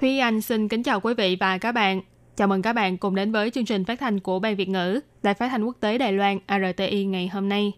Thúy Anh xin kính chào quý vị và các bạn. Chào mừng các bạn cùng đến với chương trình phát thanh của Ban Việt ngữ, Đài phát thanh quốc tế Đài Loan RTI ngày hôm nay.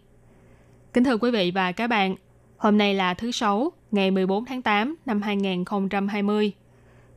Kính thưa quý vị và các bạn, hôm nay là thứ Sáu, ngày 14 tháng 8 năm 2020,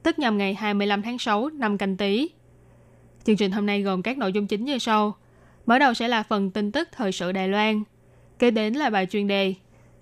tức nhằm ngày 25 tháng 6 năm canh tí. Chương trình hôm nay gồm các nội dung chính như sau. Mở đầu sẽ là phần tin tức thời sự Đài Loan. Kế đến là bài chuyên đề,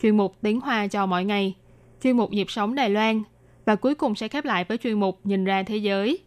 chuyên mục tiếng Hoa cho mỗi ngày, chuyên mục nhịp sống Đài Loan, và cuối cùng sẽ khép lại với chuyên mục Nhìn ra thế giới.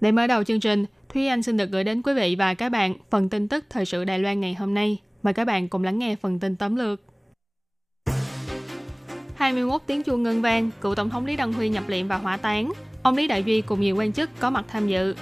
Để mở đầu chương trình, Thúy Anh xin được gửi đến quý vị và các bạn phần tin tức thời sự Đài Loan ngày hôm nay. Mời các bạn cùng lắng nghe phần tin tóm lược. 21 tiếng chuông ngân vang, cựu Tổng thống Lý Đăng Huy nhập liệm và hỏa táng. Ông Lý Đại Duy cùng nhiều quan chức có mặt tham dự.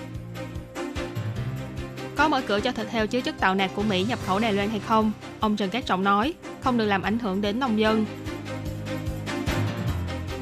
Có mở cửa cho thịt heo chứa chất tạo nạc của Mỹ nhập khẩu Đài Loan hay không? Ông Trần Cát Trọng nói, không được làm ảnh hưởng đến nông dân.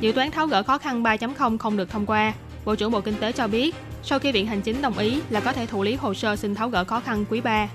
Dự toán tháo gỡ khó khăn 3.0 không được thông qua. Bộ trưởng Bộ Kinh tế cho biết, sau khi Viện Hành Chính đồng ý là có thể thụ lý hồ sơ xin tháo gỡ khó khăn quý 3.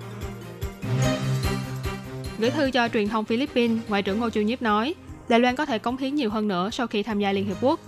Gửi thư cho truyền thông Philippines, Ngoại trưởng Ngô Chu Nhiếp nói, Đài Loan có thể cống hiến nhiều hơn nữa sau khi tham gia Liên Hiệp Quốc.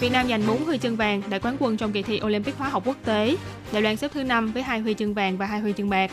Việt Nam giành 4 huy chương vàng đại quán quân trong kỳ thi Olympic hóa học quốc tế. Đài Loan xếp thứ 5 với 2 huy chương vàng và 2 huy chương bạc.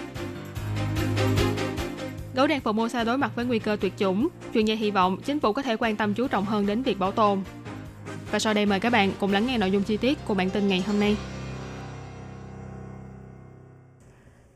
Gấu đen Formosa đối mặt với nguy cơ tuyệt chủng. Chuyên gia hy vọng chính phủ có thể quan tâm chú trọng hơn đến việc bảo tồn. Và sau đây mời các bạn cùng lắng nghe nội dung chi tiết của bản tin ngày hôm nay.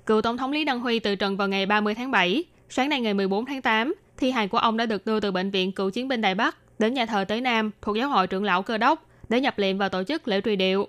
Cựu Tổng thống Lý Đăng Huy từ trần vào ngày 30 tháng 7. Sáng nay ngày 14 tháng 8, thi hài của ông đã được đưa từ Bệnh viện Cựu chiến binh Đài Bắc đến nhà thờ Tế Nam thuộc Giáo hội trưởng lão cơ đốc để nhập liệm và tổ chức lễ truy điệu.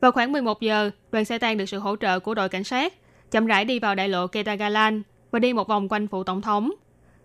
Vào khoảng 11 giờ, đoàn xe tang được sự hỗ trợ của đội cảnh sát chậm rãi đi vào đại lộ Ketagalan và đi một vòng quanh phủ tổng thống.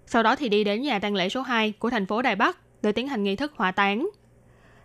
Sau đó thì đi đến nhà tang lễ số 2 của thành phố Đài Bắc để tiến hành nghi thức hỏa táng.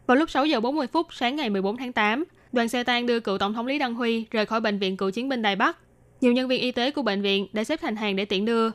Vào lúc 6 giờ 40 phút sáng ngày 14 tháng 8, đoàn xe tang đưa cựu tổng thống Lý Đăng Huy rời khỏi bệnh viện cựu chiến binh Đài Bắc. Nhiều nhân viên y tế của bệnh viện đã xếp thành hàng để tiễn đưa.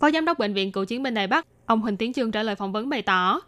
Phó giám đốc bệnh viện cựu chiến binh Đài Bắc, ông Huỳnh Tiến Trương trả lời phỏng vấn bày tỏ,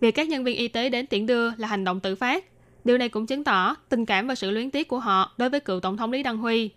việc các nhân viên y tế đến tiễn đưa là hành động tự phát. Điều này cũng chứng tỏ tình cảm và sự luyến tiếc của họ đối với cựu tổng thống Lý Đăng Huy.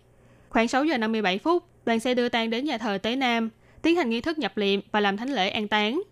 Khoảng 6 giờ 57 phút, đoàn xe đưa tang đến nhà thờ Tế Nam, tiến hành nghi thức nhập liệm và làm thánh lễ an táng.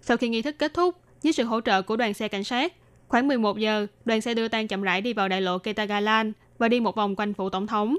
Sau khi nghi thức kết thúc, dưới sự hỗ trợ của đoàn xe cảnh sát, khoảng 11 giờ, đoàn xe đưa tang chậm rãi đi vào đại lộ Ketagalan và đi một vòng quanh phủ tổng thống.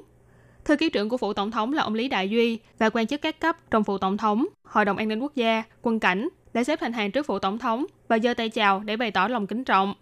Thư ký trưởng của phủ tổng thống là ông Lý Đại Duy và quan chức các cấp trong phủ tổng thống, Hội đồng An ninh Quốc gia, quân cảnh đã xếp thành hàng trước phủ tổng thống và giơ tay chào để bày tỏ lòng kính trọng.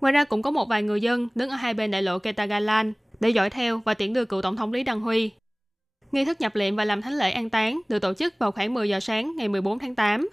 Ngoài ra cũng có một vài người dân đứng ở hai bên đại lộ Ketagalan để dõi theo và tiễn đưa cựu tổng thống Lý Đăng Huy. Nghi thức nhập liệm và làm thánh lễ an táng được tổ chức vào khoảng 10 giờ sáng ngày 14 tháng 8.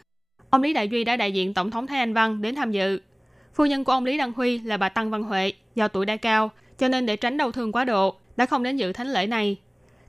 Ông Lý Đại Duy đã đại diện Tổng thống Thái Anh Văn đến tham dự. Phu nhân của ông Lý Đăng Huy là bà Tăng Văn Huệ, do tuổi đã cao, cho nên để tránh đau thương quá độ, đã không đến dự thánh lễ này.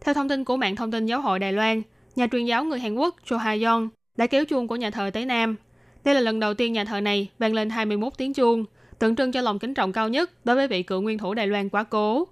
Theo thông tin của mạng thông tin giáo hội Đài Loan, nhà truyền giáo người Hàn Quốc Cho Ha Yong đã kéo chuông của nhà thờ Tế Nam. Đây là lần đầu tiên nhà thờ này vang lên 21 tiếng chuông, tượng trưng cho lòng kính trọng cao nhất đối với vị cựu nguyên thủ Đài Loan quá cố.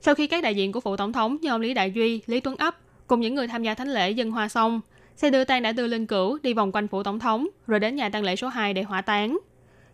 Sau khi các đại diện của phủ tổng thống như ông Lý Đại Duy, Lý Tuấn Ấp cùng những người tham gia thánh lễ dân hoa xong, xe đưa tang đã đưa linh cữu đi vòng quanh phủ tổng thống rồi đến nhà tang lễ số 2 để hỏa táng.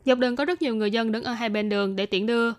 Dọc đường có rất nhiều người dân đứng ở hai bên đường để tiễn đưa.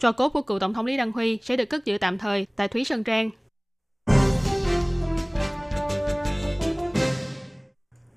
Trò cốt của cựu tổng thống Lý Đăng Huy sẽ được cất giữ tạm thời tại Thúy Sơn Trang.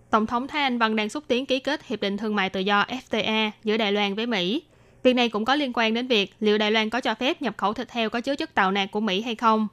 Tổng thống Thái Anh Văn đang xúc tiến ký kết Hiệp định Thương mại Tự do FTA giữa Đài Loan với Mỹ. Việc này cũng có liên quan đến việc liệu Đài Loan có cho phép nhập khẩu thịt heo có chứa chất tạo nạc của Mỹ hay không.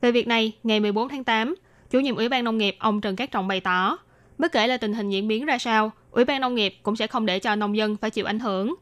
Về việc này, ngày 14 tháng 8, chủ nhiệm Ủy ban Nông nghiệp ông Trần Cát Trọng bày tỏ, bất kể là tình hình diễn biến ra sao, Ủy ban Nông nghiệp cũng sẽ không để cho nông dân phải chịu ảnh hưởng.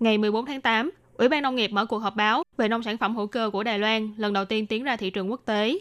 Ngày 14 tháng 8, Ủy ban Nông nghiệp mở cuộc họp báo về nông sản phẩm hữu cơ của Đài Loan lần đầu tiên tiến ra thị trường quốc tế.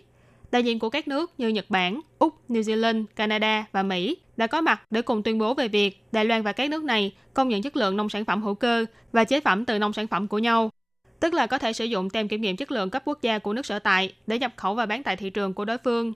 Đại diện của các nước như Nhật Bản, Úc, New Zealand, Canada và Mỹ đã có mặt để cùng tuyên bố về việc Đài Loan và các nước này công nhận chất lượng nông sản phẩm hữu cơ và chế phẩm từ nông sản phẩm của nhau. Tức là có thể sử dụng tem kiểm nghiệm chất lượng cấp quốc gia của nước sở tại để nhập khẩu và bán tại thị trường của đối phương.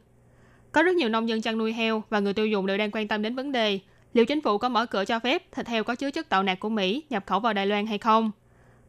Có rất nhiều nông dân chăn nuôi heo và người tiêu dùng đều đang quan tâm đến vấn đề liệu chính phủ có mở cửa cho phép thịt heo có chứa chất tạo nạc của Mỹ nhập khẩu vào Đài Loan hay không.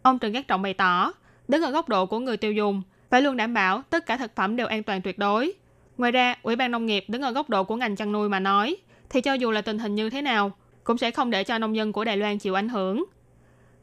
Ông Trần Gác Trọng bày tỏ, đứng ở góc độ của người tiêu dùng, phải luôn đảm bảo tất cả thực phẩm đều an toàn tuyệt đối. Ngoài ra, Ủy ban Nông nghiệp đứng ở góc độ của ngành chăn nuôi mà nói, thì cho dù là tình hình như thế nào, cũng sẽ không để cho nông dân của Đài Loan chịu ảnh hưởng.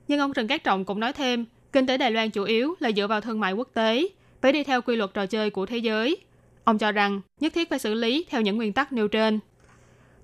Nhưng ông Trần Cát Trọng cũng nói thêm, kinh tế Đài Loan chủ yếu là dựa vào thương mại quốc tế, phải đi theo quy luật trò chơi của thế giới. Ông cho rằng nhất thiết phải xử lý theo những nguyên tắc nêu trên.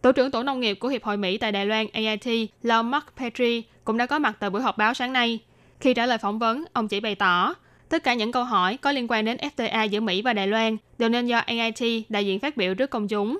Tổ trưởng Tổ nông nghiệp của Hiệp hội Mỹ tại Đài Loan AIT là ông Mark Petrie cũng đã có mặt tại buổi họp báo sáng nay. Khi trả lời phỏng vấn, ông chỉ bày tỏ, tất cả những câu hỏi có liên quan đến FTA giữa Mỹ và Đài Loan đều nên do AIT đại diện phát biểu trước công chúng.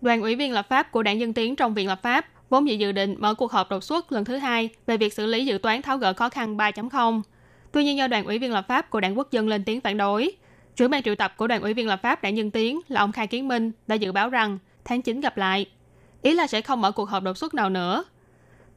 Đoàn ủy viên lập pháp của Đảng Dân Tiến trong Viện lập pháp vốn dự dự định mở cuộc họp đột xuất lần thứ hai về việc xử lý dự toán tháo gỡ khó khăn 3.0. Tuy nhiên do đoàn ủy viên lập pháp của Đảng Quốc dân lên tiếng phản đối, trưởng ban triệu tập của đoàn ủy viên lập pháp Đảng Dân Tiến là ông Khai Kiến Minh đã dự báo rằng tháng 9 gặp lại. Ý là sẽ không mở cuộc họp đột xuất nào nữa.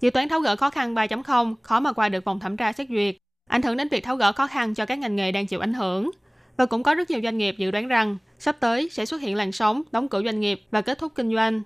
Dự toán tháo gỡ khó khăn 3.0 khó mà qua được vòng thẩm tra xét duyệt, ảnh hưởng đến việc tháo gỡ khó khăn cho các ngành nghề đang chịu ảnh hưởng. Và cũng có rất nhiều doanh nghiệp dự đoán rằng sắp tới sẽ xuất hiện làn sóng đóng cửa doanh nghiệp và kết thúc kinh doanh.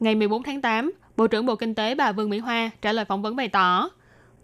Ngày 14 tháng 8, Bộ trưởng Bộ Kinh tế bà Vương Mỹ Hoa trả lời phỏng vấn bày tỏ,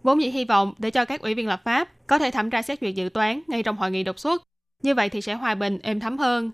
vốn dĩ hy vọng để cho các ủy viên lập pháp có thể thẩm tra xét duyệt dự toán ngay trong hội nghị đột xuất. Như vậy thì sẽ hòa bình, êm thấm hơn.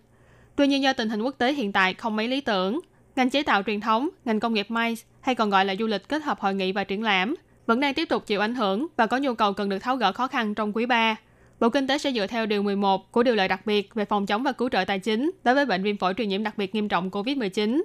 Tuy nhiên do tình hình quốc tế hiện tại không mấy lý tưởng, ngành chế tạo truyền thống, ngành công nghiệp MICE hay còn gọi là du lịch kết hợp hội nghị và triển lãm vẫn đang tiếp tục chịu ảnh hưởng và có nhu cầu cần được tháo gỡ khó khăn trong quý 3. Bộ Kinh tế sẽ dựa theo Điều 11 của Điều lệ đặc biệt về phòng chống và cứu trợ tài chính đối với bệnh viêm phổi truyền nhiễm đặc biệt nghiêm trọng COVID-19.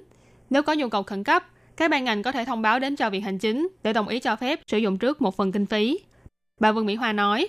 Nếu có nhu cầu khẩn cấp, các ban ngành có thể thông báo đến cho Viện Hành Chính để đồng ý cho phép sử dụng trước một phần kinh phí. Bà Vương Mỹ Hoa nói,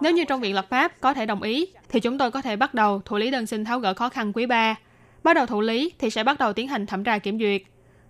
nếu như trong viện lập pháp có thể đồng ý, thì chúng tôi có thể bắt đầu thủ lý đơn xin tháo gỡ khó khăn quý 3. Bắt đầu thủ lý thì sẽ bắt đầu tiến hành thẩm tra kiểm duyệt.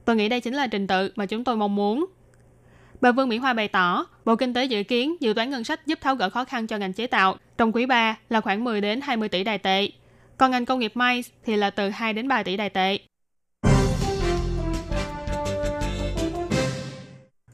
Tôi nghĩ đây chính là trình tự mà chúng tôi mong muốn. Bà Vương Mỹ Hoa bày tỏ, Bộ Kinh tế dự kiến dự toán ngân sách giúp tháo gỡ khó khăn cho ngành chế tạo trong quý 3 là khoảng 10 đến 20 tỷ đài tệ. Còn ngành công nghiệp may thì là từ 2 đến 3 tỷ đài tệ.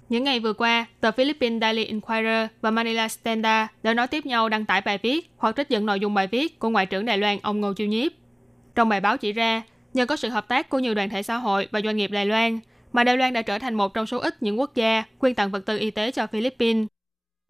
Những ngày vừa qua, tờ Philippines Daily Inquirer và Manila Standard đã nói tiếp nhau đăng tải bài viết hoặc trích dẫn nội dung bài viết của Ngoại trưởng Đài Loan ông Ngô Chiêu Nhiếp. Trong bài báo chỉ ra, nhờ có sự hợp tác của nhiều đoàn thể xã hội và doanh nghiệp Đài Loan, mà Đài Loan đã trở thành một trong số ít những quốc gia quyên tặng vật tư y tế cho Philippines.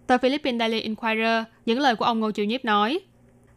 Tờ Philippines Daily Inquirer dẫn lời của ông Ngô Chiêu Nhiếp nói,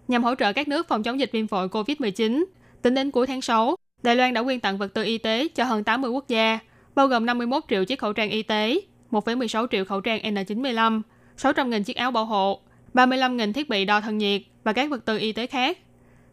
nhằm hỗ trợ các nước phòng chống dịch viêm phổi COVID-19, tính đến cuối tháng 6, Đài Loan đã quyên tặng vật tư y tế cho hơn 80 quốc gia, bao gồm 51 triệu chiếc khẩu trang y tế, 1,16 triệu khẩu trang N95, 600.000 chiếc áo bảo hộ, 35.000 thiết bị đo thân nhiệt và các vật tư y tế khác.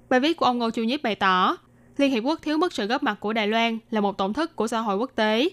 Bài viết của ông Ngô Chu Nhiếp bày tỏ, Liên Hiệp Quốc thiếu mất sự góp mặt của Đài Loan là một tổn thất của xã hội quốc tế.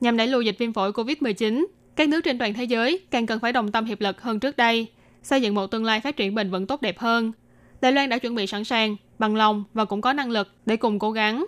Nhằm đẩy lùi dịch viêm phổi COVID-19, các nước trên toàn thế giới càng cần phải đồng tâm hiệp lực hơn trước đây, xây dựng một tương lai phát triển bền vững tốt đẹp hơn. Đài Loan đã chuẩn bị sẵn sàng, bằng lòng và cũng có năng lực để cùng cố gắng.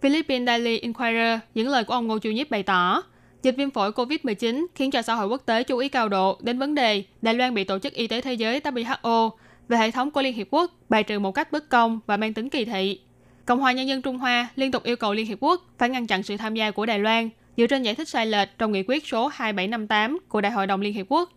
Philippines Daily Inquirer dẫn lời của ông Ngô Chu Nhiếp bày tỏ, dịch viêm phổi COVID-19 khiến cho xã hội quốc tế chú ý cao độ đến vấn đề Đài Loan bị Tổ chức Y tế Thế giới WHO về hệ thống của Liên Hiệp Quốc bài trừ một cách bất công và mang tính kỳ thị. Cộng hòa Nhân dân Trung Hoa liên tục yêu cầu Liên Hiệp Quốc phải ngăn chặn sự tham gia của Đài Loan dựa trên giải thích sai lệch trong nghị quyết số 2758 của Đại hội đồng Liên Hiệp Quốc.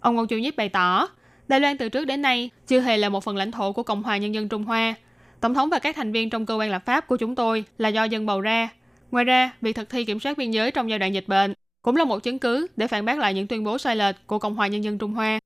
Ông Ngô Chu Nhiếp bày tỏ, Đài Loan từ trước đến nay chưa hề là một phần lãnh thổ của Cộng hòa Nhân dân Trung Hoa. Tổng thống và các thành viên trong cơ quan lập pháp của chúng tôi là do dân bầu ra. Ngoài ra, việc thực thi kiểm soát biên giới trong giai đoạn dịch bệnh cũng là một chứng cứ để phản bác lại những tuyên bố sai lệch của Cộng hòa Nhân dân Trung Hoa.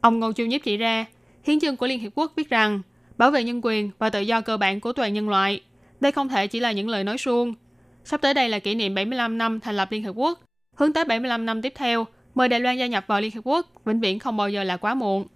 Ông Ngô Chu Nhiếp chỉ ra, hiến chương của Liên Hiệp Quốc viết rằng bảo vệ nhân quyền và tự do cơ bản của toàn nhân loại. Đây không thể chỉ là những lời nói suông. Sắp tới đây là kỷ niệm 75 năm thành lập Liên hiệp Quốc. Hướng tới 75 năm tiếp theo, mời Đài Loan gia nhập vào Liên hiệp Quốc, vĩnh viễn không bao giờ là quá muộn.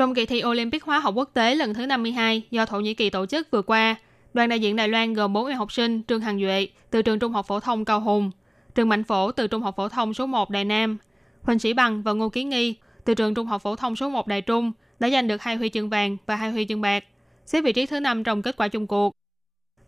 Trong kỳ thi Olympic hóa học quốc tế lần thứ 52 do Thổ Nhĩ Kỳ tổ chức vừa qua, đoàn đại diện Đài Loan gồm 4 em học sinh Trương Hằng Duệ từ trường Trung học phổ thông Cao Hùng, Trương Mạnh Phổ từ Trung học phổ thông số 1 Đài Nam, Huỳnh Sĩ Bằng và Ngô Kiến Nghi từ trường Trung học phổ thông số 1 Đài Trung đã giành được hai huy chương vàng và hai huy chương bạc, xếp vị trí thứ năm trong kết quả chung cuộc.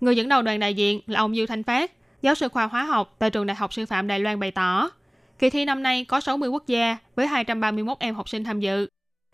Người dẫn đầu đoàn đại diện là ông Dương Thanh Phát, giáo sư khoa hóa học tại trường Đại học Sư phạm Đài Loan bày tỏ, kỳ thi năm nay có 60 quốc gia với 231 em học sinh tham dự.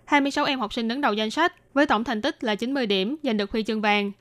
26 em học sinh đứng đầu danh sách với tổng thành tích là 90 điểm giành được huy chương vàng.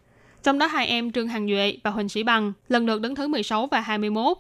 Trong đó hai em Trương Hằng Duệ và Huỳnh Sĩ Bằng lần lượt đứng thứ 16 và 21.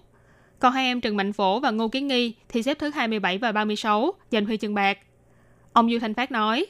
Còn hai em Trần Mạnh Phổ và Ngô Kiến Nghi thì xếp thứ 27 và 36 giành huy chương bạc. Ông Du Thanh Phát nói.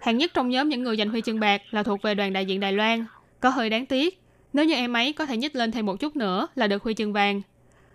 Hạng nhất trong nhóm những người giành huy chương bạc là thuộc về đoàn đại diện Đài Loan. Có hơi đáng tiếc nếu như em ấy có thể nhích lên thêm một chút nữa là được huy chương vàng.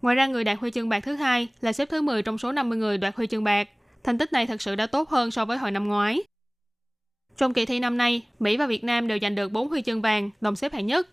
Ngoài ra người đạt huy chương bạc thứ hai là xếp thứ 10 trong số 50 người đoạt huy chương bạc. Thành tích này thật sự đã tốt hơn so với hồi năm ngoái. Trong kỳ thi năm nay, Mỹ và Việt Nam đều giành được 4 huy chương vàng, đồng xếp hạng nhất.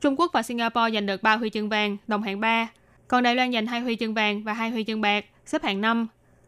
Trung Quốc và Singapore giành được 3 huy chương vàng, đồng hạng 3. Còn Đài Loan giành 2 huy chương vàng và 2 huy chương bạc, xếp hạng 5.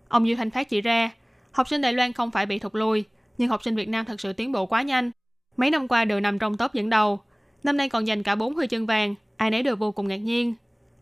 Ông Dư Thanh Phát chỉ ra, học sinh Đài Loan không phải bị thụt lùi, nhưng học sinh Việt Nam thật sự tiến bộ quá nhanh. Mấy năm qua đều nằm trong top dẫn đầu. Năm nay còn giành cả 4 huy chương vàng, ai nấy đều vô cùng ngạc nhiên.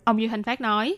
Ông Du Thanh Phát nói.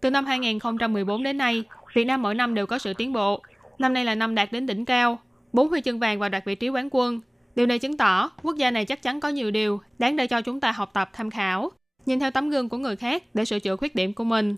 Từ năm 2014 đến nay, Việt Nam mỗi năm đều có sự tiến bộ. Năm nay là năm đạt đến đỉnh cao, 4 huy chương vàng và đoạt vị trí quán quân. Điều này chứng tỏ quốc gia này chắc chắn có nhiều điều đáng để cho chúng ta học tập tham khảo, nhìn theo tấm gương của người khác để sửa chữa khuyết điểm của mình.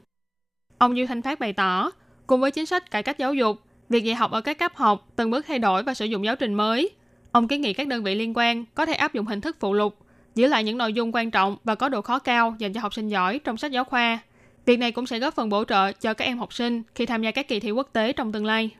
Ông Du Thanh Phát bày tỏ, cùng với chính sách cải cách giáo dục, việc dạy học ở các cấp học từng bước thay đổi và sử dụng giáo trình mới. Ông kiến nghị các đơn vị liên quan có thể áp dụng hình thức phụ lục, giữ lại những nội dung quan trọng và có độ khó cao dành cho học sinh giỏi trong sách giáo khoa. Việc này cũng sẽ góp phần bổ trợ cho các em học sinh khi tham gia các kỳ thi quốc tế trong tương lai.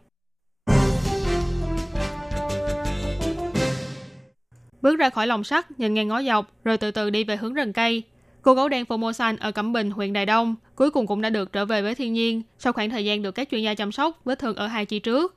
Bước ra khỏi lồng sắt, nhìn ngang ngó dọc, rồi từ từ đi về hướng rừng cây. Cô gấu đen Formosan ở Cẩm Bình, huyện Đài Đông, cuối cùng cũng đã được trở về với thiên nhiên sau khoảng thời gian được các chuyên gia chăm sóc vết thương ở hai chi trước.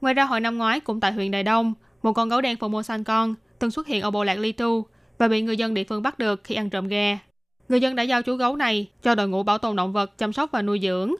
Ngoài ra hồi năm ngoái cũng tại huyện Đài Đông, một con gấu đen Formosan con từng xuất hiện ở bộ lạc Litu và bị người dân địa phương bắt được khi ăn trộm gà. Người dân đã giao chú gấu này cho đội ngũ bảo tồn động vật chăm sóc và nuôi dưỡng.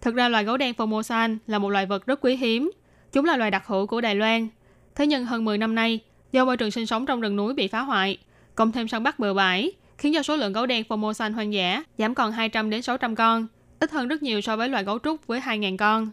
Thực ra loài gấu đen Formosan là một loài vật rất quý hiếm. Chúng là loài đặc hữu của Đài Loan. Thế nhưng hơn 10 năm nay, do môi trường sinh sống trong rừng núi bị phá hoại, cộng thêm săn bắt bừa bãi, khiến cho số lượng gấu đen Formosan hoang dã giảm còn 200 đến 600 con, ít hơn rất nhiều so với loài gấu trúc với 2.000 con.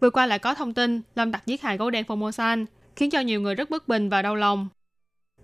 Vừa qua lại có thông tin lâm tặc giết hại gấu đen Formosan, khiến cho nhiều người rất bất bình và đau lòng.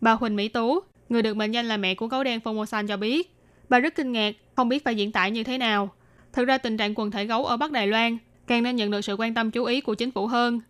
Bà Huỳnh Mỹ Tú, người được mệnh danh là mẹ của gấu đen Formosan cho biết, bà rất kinh ngạc, không biết phải diễn tả như thế nào. Thực ra tình trạng quần thể gấu ở Bắc Đài Loan càng nên nhận được sự quan tâm chú ý của chính phủ hơn.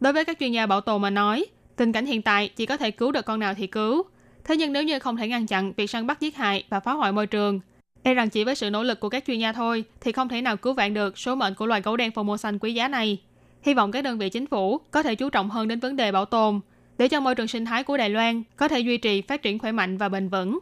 Đối với các chuyên gia bảo tồn mà nói, tình cảnh hiện tại chỉ có thể cứu được con nào thì cứu. Thế nhưng nếu như không thể ngăn chặn việc săn bắt giết hại và phá hoại môi trường, e rằng chỉ với sự nỗ lực của các chuyên gia thôi thì không thể nào cứu vãn được số mệnh của loài gấu đen Formosan quý giá này. Hy vọng các đơn vị chính phủ có thể chú trọng hơn đến vấn đề bảo tồn, để cho môi trường sinh thái của Đài Loan có thể duy trì phát triển khỏe mạnh và bền vững.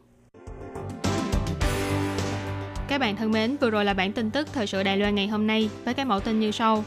Các bạn thân mến, vừa rồi là bản tin tức thời sự Đài Loan ngày hôm nay với các mẫu tin như sau.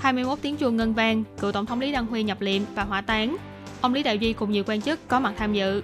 21 tiếng chuông ngân vang, cựu tổng thống Lý Đăng Huy nhập liệm và hỏa táng. Ông Lý Đạo Duy cùng nhiều quan chức có mặt tham dự.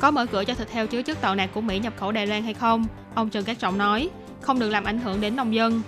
Có mở cửa cho thịt heo chứa chất tạo nạc của Mỹ nhập khẩu Đài Loan hay không? Ông Trần Cát Trọng nói, không được làm ảnh hưởng đến nông dân.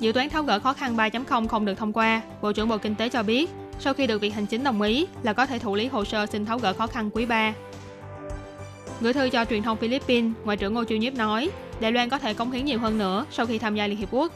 Dự toán tháo gỡ khó khăn 3.0 không được thông qua, Bộ trưởng Bộ Kinh tế cho biết, sau khi được Viện Hành Chính đồng ý là có thể thụ lý hồ sơ xin tháo gỡ khó khăn quý 3. Gửi thư cho truyền thông Philippines, Ngoại trưởng Ngô Chiêu Nhiếp nói, Đài Loan có thể cống hiến nhiều hơn nữa sau khi tham gia Liên Hiệp Quốc.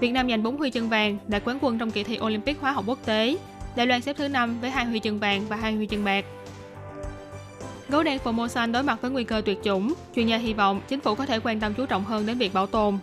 Việt Nam giành 4 huy chương vàng, đạt quán quân trong kỳ thi Olympic hóa học quốc tế. Đài Loan xếp thứ 5 với 2 huy chương vàng và 2 huy chương bạc. Gấu đen Formosan đối mặt với nguy cơ tuyệt chủng, chuyên gia hy vọng chính phủ có thể quan tâm chú trọng hơn đến việc bảo tồn.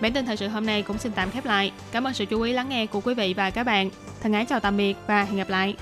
Bản tin thời sự hôm nay cũng xin tạm khép lại. Cảm ơn sự chú ý lắng nghe của quý vị và các bạn. Thân ái chào tạm biệt và hẹn gặp lại.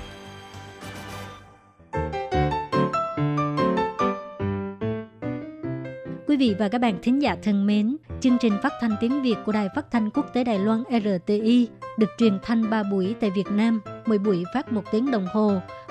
Quý vị và các bạn thính giả thân mến, chương trình phát thanh tiếng Việt của Đài Phát thanh Quốc tế Đài Loan RTI được truyền thanh 3 buổi tại Việt Nam, mỗi buổi phát 1 tiếng đồng hồ.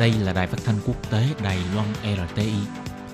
Đây là đài phát thanh quốc tế Đài Loan RTI,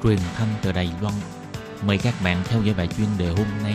truyền thanh từ Đài Loan. Mời các bạn theo dõi bài chuyên đề hôm nay.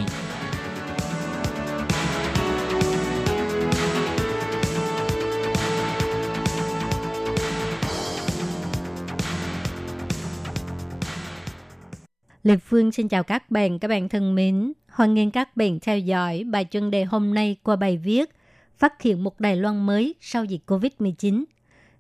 Lê Phương xin chào các bạn, các bạn thân mến. Hoan nghênh các bạn theo dõi bài chuyên đề hôm nay qua bài viết Phát hiện một Đài Loan mới sau dịch COVID-19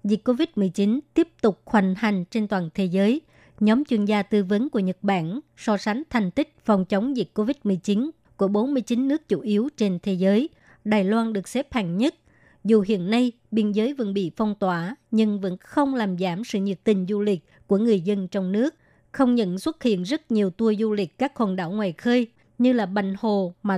dịch COVID-19 tiếp tục hoành hành trên toàn thế giới, nhóm chuyên gia tư vấn của Nhật Bản so sánh thành tích phòng chống dịch COVID-19 của 49 nước chủ yếu trên thế giới. Đài Loan được xếp hạng nhất. Dù hiện nay biên giới vẫn bị phong tỏa, nhưng vẫn không làm giảm sự nhiệt tình du lịch của người dân trong nước. Không những xuất hiện rất nhiều tour du lịch các hòn đảo ngoài khơi như là Bành Hồ, Mà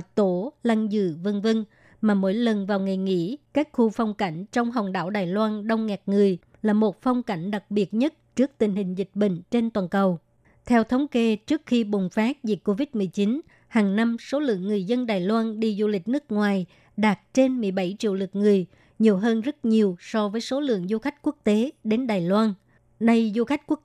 Tổ, Lăng Dự, vân vân mà mỗi lần vào ngày nghỉ, các khu phong cảnh trong hòn đảo Đài Loan đông nghẹt người là một phong cảnh đặc biệt nhất trước tình hình dịch bệnh trên toàn cầu. Theo thống kê, trước khi bùng phát dịch COVID-19, hàng năm số lượng người dân Đài Loan đi du lịch nước ngoài đạt trên 17 triệu lượt người, nhiều hơn rất nhiều so với số lượng du khách quốc tế đến Đài Loan. Nay du khách quốc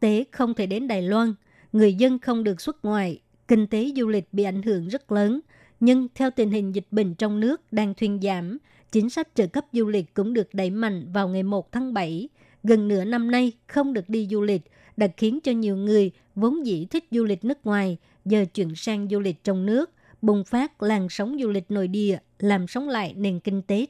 tế không thể đến Đài Loan, người dân không được xuất ngoại, kinh tế du lịch bị ảnh hưởng rất lớn – nhưng theo tình hình dịch bệnh trong nước đang thuyên giảm, chính sách trợ cấp du lịch cũng được đẩy mạnh vào ngày 1 tháng 7. Gần nửa năm nay không được đi du lịch đã khiến cho nhiều người vốn dĩ thích du lịch nước ngoài giờ chuyển sang du lịch trong nước, bùng phát làn sóng du lịch nội địa, làm sống lại nền kinh tế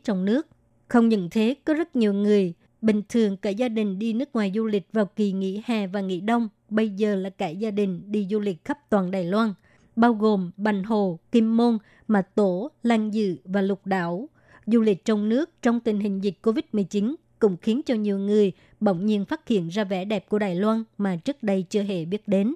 trong nước. Không những thế, có rất nhiều người bình thường cả gia đình đi nước ngoài du lịch vào kỳ nghỉ hè và nghỉ đông, bây giờ là cả gia đình đi du lịch khắp toàn Đài Loan – bao gồm Bành Hồ, Kim Môn, Mạt Tổ, Lan Dự và Lục Đảo. Du lịch trong nước trong tình hình dịch COVID-19 cũng khiến cho nhiều người bỗng nhiên phát hiện ra vẻ đẹp của Đài Loan mà trước đây chưa hề biết đến.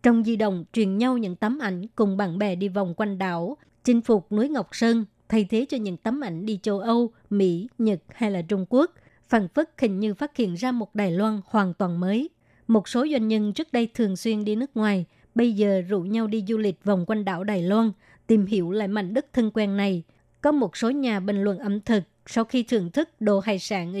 Trong di động truyền nhau những tấm ảnh cùng bạn bè đi vòng quanh đảo, chinh phục núi Ngọc Sơn, thay thế cho những tấm ảnh đi châu Âu, Mỹ, Nhật hay là Trung Quốc. Phản phất hình như phát hiện ra một Đài Loan hoàn toàn mới. Một số doanh nhân trước đây thường xuyên đi nước ngoài – bây giờ rủ nhau đi du lịch vòng quanh đảo Đài Loan, tìm hiểu lại mảnh đất thân quen này. Có một số nhà bình luận ẩm thực sau khi thưởng thức đồ hải sản ở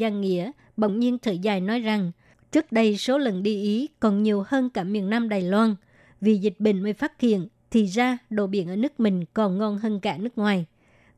Giang Nghĩa, bỗng nhiên thở dài nói rằng trước đây số lần đi Ý còn nhiều hơn cả miền Nam Đài Loan. Vì dịch bệnh mới phát hiện, thì ra đồ biển ở nước mình còn ngon hơn cả nước ngoài.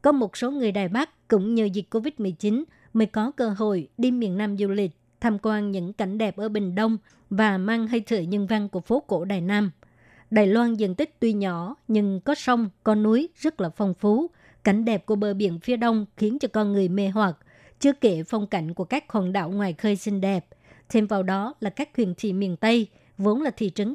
Có một số người Đài Bắc cũng nhờ dịch Covid-19 mới có cơ hội đi miền Nam du lịch, tham quan những cảnh đẹp ở Bình Đông và mang hơi thở nhân văn của phố cổ Đài Nam – Đài Loan diện tích tuy nhỏ nhưng có sông, có núi rất là phong phú. Cảnh đẹp của bờ biển phía đông khiến cho con người mê hoặc. Chưa kể phong cảnh của các hòn đảo ngoài khơi xinh đẹp. Thêm vào đó là các huyện thị miền Tây, vốn là thị trấn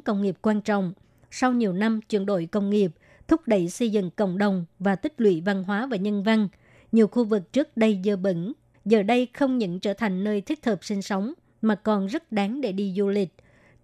công nghiệp quan trọng. Sau nhiều năm chuyển đổi công nghiệp, thúc đẩy xây dựng cộng đồng và tích lũy văn hóa và nhân văn. Nhiều khu vực trước đây dơ bẩn, giờ đây không những trở thành nơi thích hợp sinh sống, mà còn rất đáng để đi du lịch.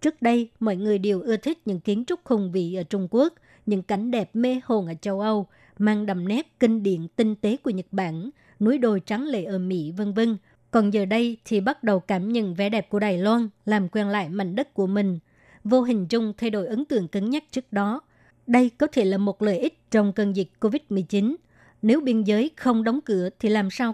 Trước đây, mọi người đều ưa thích những kiến trúc hùng vĩ ở Trung Quốc, những cảnh đẹp mê hồn ở châu Âu, mang đậm nét kinh điển tinh tế của Nhật Bản, núi đồi trắng lệ ở Mỹ, vân vân. Còn giờ đây thì bắt đầu cảm nhận vẻ đẹp của Đài Loan, làm quen lại mảnh đất của mình. Vô hình chung thay đổi ấn tượng cứng nhắc trước đó. Đây có thể là một lợi ích trong cơn dịch COVID-19. Nếu biên giới không đóng cửa thì làm sao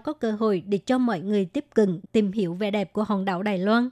có cơ hội để cho mọi người tiếp cận tìm hiểu vẻ đẹp của hòn đảo Đài Loan?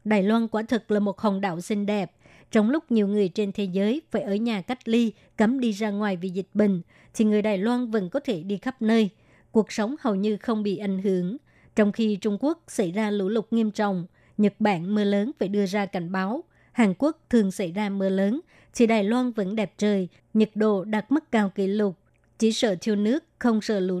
Đài Loan quả thực là một hòn đảo xinh đẹp. Trong lúc nhiều người trên thế giới phải ở nhà cách ly, cấm đi ra ngoài vì dịch bệnh, thì người Đài Loan vẫn có thể đi khắp nơi. Cuộc sống hầu như không bị ảnh hưởng. Trong khi Trung Quốc xảy ra lũ lụt nghiêm trọng, Nhật Bản mưa lớn phải đưa ra cảnh báo, Hàn Quốc thường xảy ra mưa lớn, thì Đài Loan vẫn đẹp trời, nhiệt độ đạt mức cao kỷ lục. Chỉ sợ thiếu nước, không sợ lũ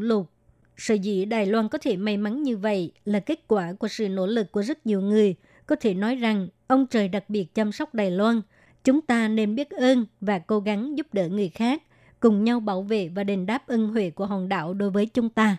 lụt. Sở dĩ Đài Loan có thể may mắn như vậy là kết quả của sự nỗ lực của rất nhiều người – có thể nói rằng ông trời đặc biệt chăm sóc Đài Loan. Chúng ta nên biết ơn và cố gắng giúp đỡ người khác, cùng nhau bảo vệ và đền đáp ân huệ của hòn đảo đối với chúng ta.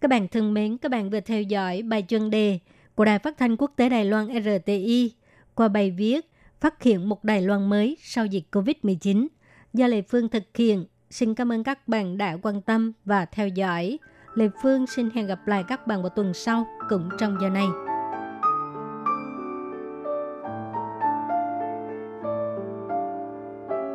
Các bạn thân mến, các bạn vừa theo dõi bài chuyên đề của Đài Phát thanh Quốc tế Đài Loan RTI qua bài viết Phát hiện một Đài Loan mới sau dịch COVID-19 do Lê Phương thực hiện. Xin cảm ơn các bạn đã quan tâm và theo dõi. Lê Phương xin hẹn gặp lại các bạn vào tuần sau cũng trong giờ này.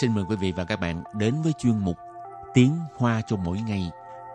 Xin mời quý vị và các bạn đến với chuyên mục Tiếng Hoa cho mỗi ngày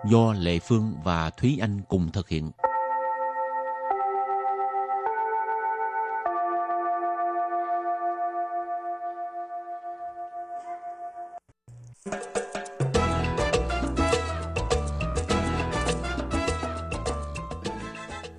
do Lệ Phương và Thúy Anh cùng thực hiện.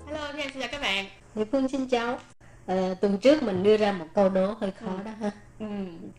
Hello, xin chào các bạn. Địa Phương xin chào. Ờ, tuần trước mình đưa ra một câu đố hơi khó ừ. đó ha. Ừ.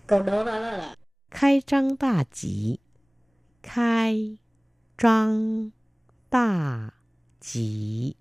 câu đố đó là khai trăng đà chỉ. Khai trăng đà chỉ.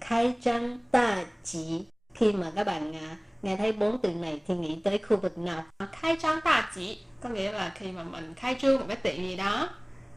Khai trăng đà chỉ. Khi mà các bạn à, nghe thấy bốn từ này thì nghĩ tới khu vực nào? À, khai trăng đà chỉ. Có nghĩa là khi mà mình khai trương một cái tiệm gì đó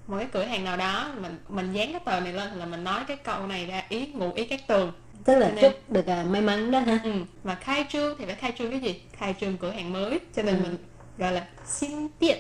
một cái cửa hàng nào đó mình mình dán cái tờ này lên là mình nói cái câu này ra ý ngụ ý các tường. Tức là nên- chúc được à, may mắn đó ha. Ừ. Mà khai trương thì phải khai trương cái gì? Khai trương cửa hàng mới. Cho nên Ừ. mình gọi là xin tiện.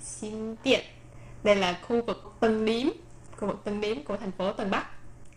Xin tiện. Đây là khu vực Tân Điếm, khu vực Tân Điếm của thành phố Tân Bắc.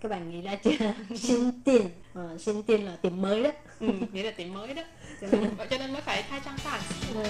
Các bạn nghĩ ra chưa? xin tiền. Ờ, xin tiền là tiệm mới đó. Ừ, nghĩa là tiệm mới đó. Cho nên, cho nên mới phải khai trang chỉ. Ừ.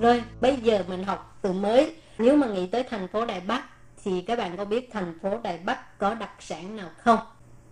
rồi bây giờ mình học từ mới. Nếu mà nghĩ tới thành phố Đài Bắc thì các bạn có biết thành phố Đài Bắc có đặc sản nào không?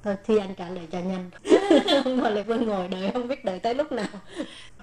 Thôi Thi Anh trả lời cho nhanh. Không ngồi lại vẫn ngồi đợi không biết đợi tới lúc nào.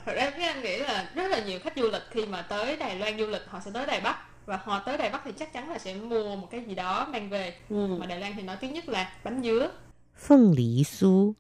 Thật ra Thúy Anh nghĩ là rất là nhiều khách du lịch khi mà tới Đài Loan du lịch họ sẽ tới Đài Bắc. Và họ tới Đài Bắc thì chắc chắn là sẽ mua một cái gì đó mang về. Ừ. mà Đài Loan thì nói tiếng nhất là bánh dứa. Phân lý su.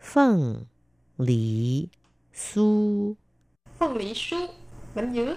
Phân lý su. Phân lý su bánh dứa.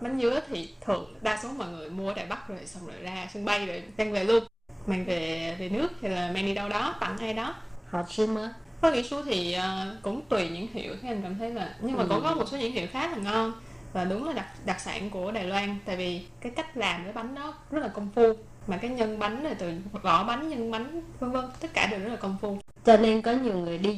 Bánh dứa thì thường đa số mọi người mua ở Đài Bắc rồi xong rồi ra sân bay rồi mang về luôn. Mang về về nước hay là mang đi đâu đó tặng ai đó. Họ xin mà. phân lý su thì ờ, cũng tùy những hiệu các anh cảm thấy là nhưng mà Ừ. cũng có một số những hiệu khá là ngon và đúng là đặc đặc sản của Đài Loan. Tại vì cái cách làm cái bánh đó rất là công phu mà cái nhân bánh này từ vỏ bánh nhân bánh vân vân tất cả đều rất là công phu. Cho nên có nhiều người đi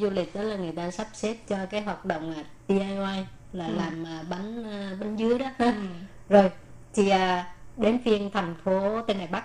du lịch đó là người ta sắp xếp cho cái hoạt động là DIY là ừ. làm à, bánh à, bánh dứa đó ha. Ừ. rồi thì à, đến phiên thành phố Tân Đại Bắc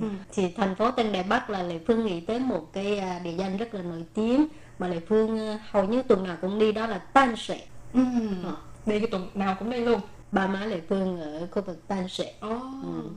ừ. thì thành phố Tân Đại Bắc là Lệ Phương nghĩ tới một cái địa danh rất là nổi tiếng mà Lệ Phương hầu như tuần nào cũng đi đó là Tan Sệ ừ. Ờ. đi cái tuần nào cũng đi luôn ba má Lệ Phương ở khu vực Tan Sệ oh. ừ.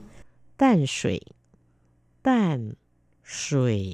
Tan Sệ Tan Sệ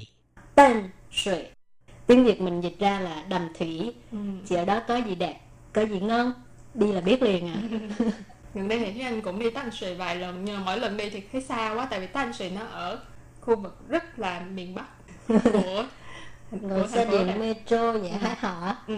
Tan Sệ tiếng Việt mình dịch ra là đầm thủy ừ. thì ở đó có gì đẹp có gì ngon, đi là biết liền à. gần đây thì Anh cũng đi Tân Sùy vài lần nhưng mà mỗi lần đi thì thấy xa quá tại vì Tân Sùy nó ở khu vực rất là miền Bắc của của xe điện metro vậy hả hả? Ừ.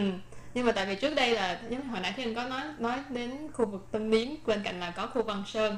Nhưng mà tại vì trước đây là giống hồi nãy thì anh có nói nói đến khu vực Tân Điếm bên cạnh là có khu Văn Sơn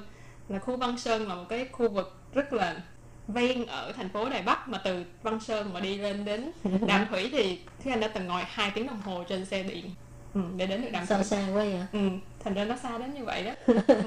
là khu Văn Sơn là một cái khu vực rất là ven ở thành phố Đài Bắc mà từ Văn Sơn mà đi lên đến Đàm Thủy thì Thúy Anh đã từng ngồi 2 tiếng đồng hồ trên xe điện Ừ, để đến được đàm sao xa quá vậy? Ừ, thành ra nó xa đến như vậy đó. Ừ.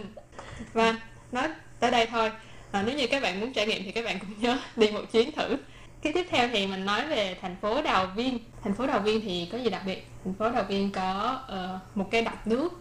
Và nói tới đây thôi à, nếu như các bạn muốn trải nghiệm thì các bạn cũng nhớ đi một chuyến thử. Cái tiếp theo thì mình nói về thành phố Đào Viên. Thành phố Đào Viên thì có gì đặc biệt? Thành phố Đào Viên có uh, một cái đập nước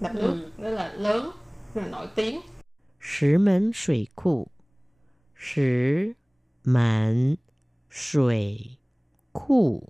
đập ừ. nước rất là lớn rất là nổi tiếng. Sử Mẫn Thủy Cụ. Sử Mẫn Thủy Cụ.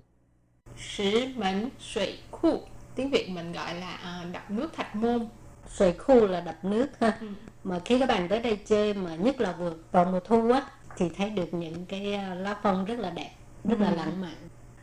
Sử Mẫn Thủy Cụ tiếng việt mình gọi là uh, đập nước thạch môn sợi khu là đập nước ha ừ. mà khi các bạn tới đây chơi mà nhất là vừa vào mùa thu á thì thấy được những cái à, lá phong rất là đẹp rất ừ. là lãng mạn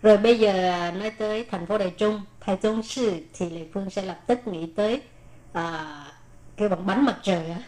rồi bây giờ à, nói tới thành phố Đài Trung, Thái tôn Sư thì Lệ Phương sẽ lập tức nghĩ tới à, cái bằng bánh mặt trời á.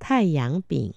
Thái Yang Bình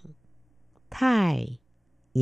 Thái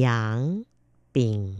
Yang Bình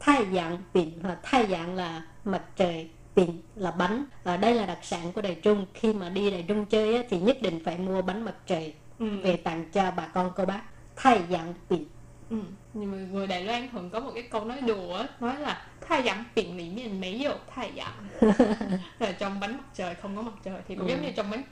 Thái Yang Bình và Thái Yang là mặt trời tiền là bánh và đây là đặc sản của Đài Trung khi mà đi Đài Trung chơi á, thì nhất định phải mua bánh mặt trời ừ. về tặng cho bà con cô bác thay dạng tiền Ừ. Người, người Đài Loan thường có một cái câu nói đùa nói là thay dạng biển lý miền mấy dụ thay dạng là trong bánh mặt trời không có mặt trời thì cũng ừ. giống như trong bánh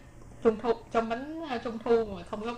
trung thu trong bánh ờ, trung thu mà không có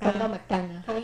À. À? không à. có mặt trăng à. không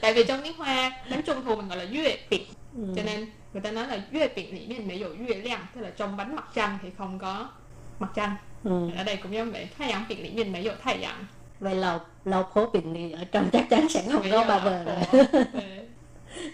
tại vì trong tiếng hoa bánh trung thu mình gọi là yue biển ừ. cho nên người ta nói là yue biển lý miên mấy dụ yue liang tức là trong bánh mặt trăng thì không có mặt trăng. Ừ. ở đây cũng giống vậy thái 阳 biển lý miên mấy dụ Vậy lầu lầu phố biển lý ở trong chắc chắn sẽ không có bà bờ rồi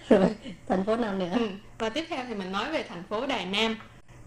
rồi thành phố nào nữa? Ừ. và tiếp theo thì mình nói về thành phố đài nam.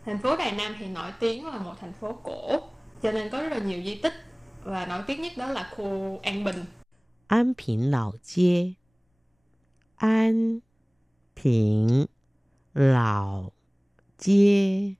Thành phố đài nam thì nổi tiếng là một thành phố cổ cho nên có rất là nhiều di tích. Và nổi tiếng nhất đó là khu an bình. An Bình Lão街An Bình Lão街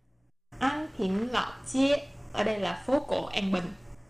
An Bình Lão街ở đây là phố cổ An Bình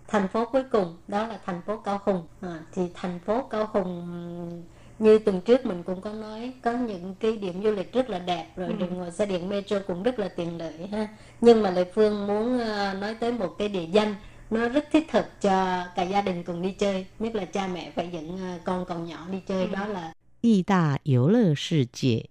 thành phố cuối cùng đó là thành phố Cao Hùng à, thì thành phố Cao Hùng như tuần trước mình cũng có nói có những cái điểm du lịch rất là đẹp rồi ừ. đường ngồi xe điện metro cũng rất là tiện lợi ha nhưng mà lệ phương muốn uh, nói tới một cái địa danh nó rất thích thực cho cả gia đình cùng đi chơi nhất là cha mẹ phải dẫn uh, con còn nhỏ đi chơi ừ. đó là 义大游乐世界，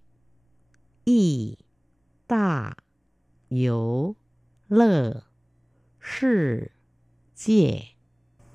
义大游乐世界，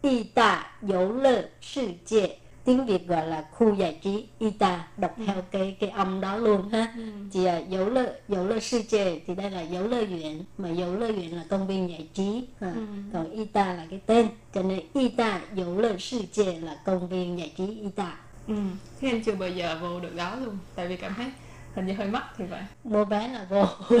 义大游乐世界 Tiếng Việt gọi là khu giải trí Ita đọc ừ. theo cái cái âm đó luôn ha ừ. chỉ là dấu lơ dấu lơ sư chê thì đây là dấu lơ viện mà dấu lơ viện là công viên giải trí ha. Ừ. còn Ita là cái tên cho nên Ita dấu lơ sư chê là công viên giải trí Ita ừ. thế em chưa bao giờ vô được đó luôn tại vì cảm thấy hình như hơi mắc thì vậy mua vé là vô ừ,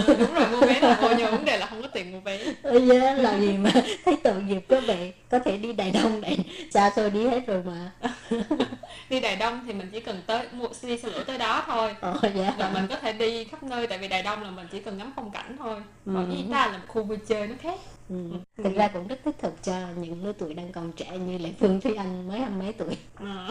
đúng rồi mua vé là vô nhưng vấn đề là không có tiền mua vé ừ, yeah, là gì mà thấy tội nghiệp có vậy có thể đi đài đông này xa xôi đi hết rồi mà đi đài đông thì mình chỉ cần tới mua đi xe lửa tới đó thôi ờ, dạ. và mình có thể đi khắp nơi tại vì đài đông là mình chỉ cần ngắm phong cảnh thôi còn ừ. ta là một khu vui chơi nó khác ừ. thực ừ. ra cũng rất thích thực cho những lứa tuổi đang còn trẻ như lệ phương thúy anh mới hai mấy tuổi à.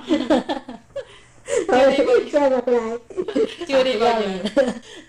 chưa đi bao gặp lại. Chưa đi bao giờ.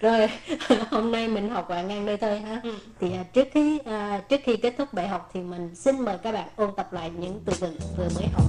rồi. Hôm nay mình học bạn ngang đây thôi ha. Ừ. thì à, trước khi à, trước khi kết thúc bài học thì mình xin mời các bạn ôn tập lại những từ vựng vừa mới học.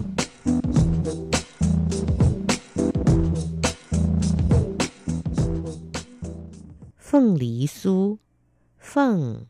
Phượng lý su Phượng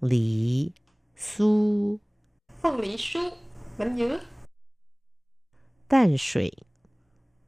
lý su Phượng lý su Bánh dứa. Đan sủy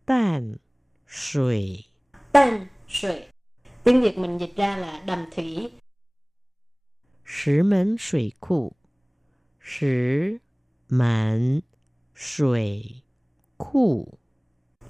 Tàn sủy Tàn sủy Tiếng Việt mình dịch ra là đầm thủy. Sử mẫn sủy cụ Sử mẫn sủy cụ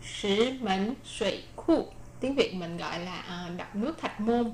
Sử mẫn sủy cụ Tiếng Việt mình gọi là à, đập nước thạch môn.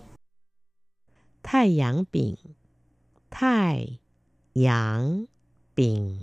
Thái giảng biển Thái giảng biển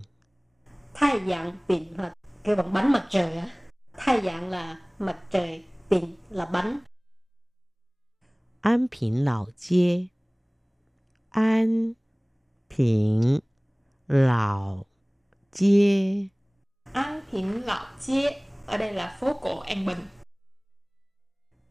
Thái giảng biển là cái bằng bánh mặt trời á. Thái dạng là mặt trời, bình là bánh. An Bình Lão街An Bình Lão街An Bình Lão街ở đây là phố cổ An Bình.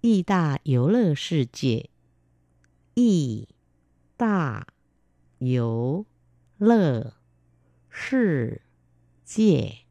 义大游乐世界，义大游乐世界。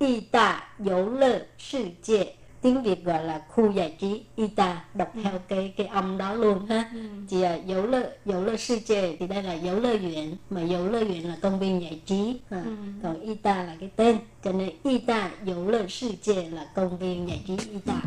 y ta dấu lơ 世界 tiếng Việt gọi là khu giải trí Ita đọc ừ. theo cái cái âm đó luôn ha ừ. chỉ là dấu lơ dấu lơ sư chê thì đây là dấu lơ viện mà dấu lơ viện là công viên giải trí ha. Ừ. còn Ita là cái tên cho nên Ita dấu lơ sư chê là công viên giải trí Ita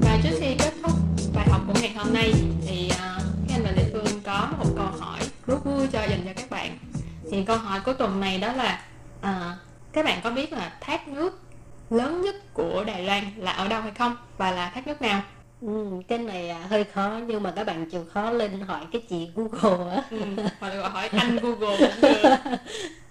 và trước khi kết thúc bài học của ngày hôm nay thì câu hỏi của tuần này đó là à, các bạn có biết là thác nước lớn nhất của Đài Loan là ở đâu hay không? Và là thác nước nào? Ừ, cái này à, hơi khó nhưng mà các bạn chịu khó lên hỏi cái chị Google á. Ừ, hoặc là hỏi anh Google cũng được.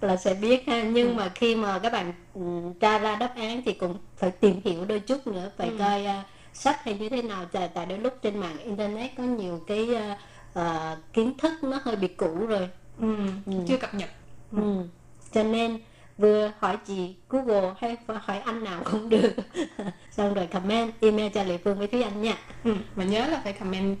Là sẽ biết ha nhưng ừ. mà khi mà các bạn ừ, tra ra đáp án thì cũng phải tìm hiểu đôi chút nữa phải ừ. coi uh, sách hay như thế nào. Tại tại đôi lúc trên mạng internet có nhiều cái uh, uh, kiến thức nó hơi bị cũ rồi ừ, ừ. chưa cập nhật. Ừ. cho nên vừa hỏi chị Google hay hỏi anh nào cũng được. Xong rồi comment email cho Lệ Phương với Thúy Anh nha. Ừ, và nhớ là phải comment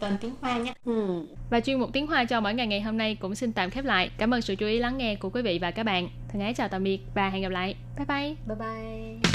tên tiếng Hoa nhé ừ. và chuyên mục tiếng Hoa cho mỗi ngày ngày hôm nay cũng xin tạm khép lại. Cảm ơn sự chú ý lắng nghe của quý vị và các bạn. Thân ái chào tạm biệt và hẹn gặp lại. Bye bye. Bye bye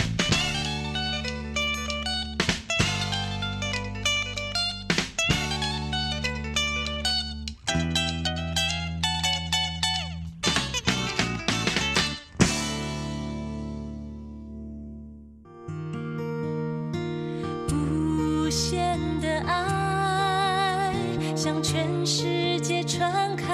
向全世界传开，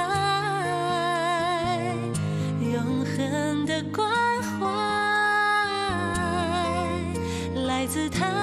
永恒。的关怀，来自他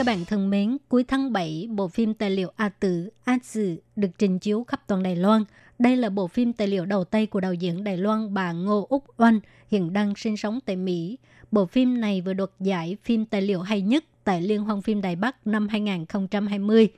Các bạn thân mến, cuối tháng 7, bộ phim tài liệu A Tử, A Tử được trình chiếu khắp toàn Đài Loan. Đây là bộ phim tài liệu đầu tay của đạo diễn Đài Loan bà Ngô Úc Oanh, hiện đang sinh sống tại Mỹ. Bộ phim này vừa đoạt giải phim tài liệu hay nhất tại Liên hoan phim Đài Bắc năm 2020.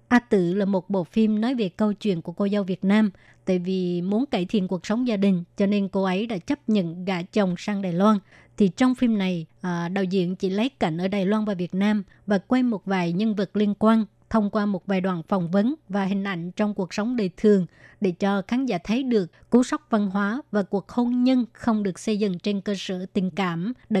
A Tử là một bộ phim nói về câu chuyện của cô dâu Việt Nam. Tại vì muốn cải thiện cuộc sống gia đình, cho nên cô ấy đã chấp nhận gả chồng sang Đài Loan. Thì trong phim này, à, đạo diễn chỉ lấy cảnh ở Đài Loan và Việt Nam và quay một vài nhân vật liên quan thông qua một vài đoạn phỏng vấn và hình ảnh trong cuộc sống đời thường để cho khán giả thấy được cú sốc văn hóa và cuộc hôn nhân không được xây dựng trên cơ sở tình cảm đã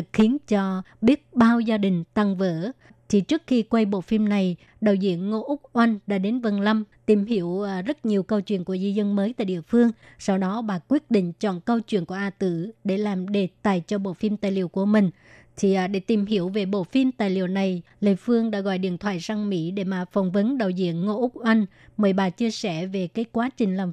khiến cho biết bao gia đình tăng vỡ. Thì trước khi quay bộ phim này, đạo diễn Ngô Úc Oanh đã đến Vân Lâm tìm hiểu à, rất nhiều câu chuyện của di dân mới tại địa phương. Sau đó bà quyết định chọn câu chuyện của A Tử để làm đề tài cho bộ phim tài liệu của mình. Thì à, để tìm hiểu về bộ phim tài liệu này, Lê Phương đã gọi điện thoại sang Mỹ để mà phỏng vấn đạo diễn Ngô Úc Anh, mời bà chia sẻ về cái quá trình làm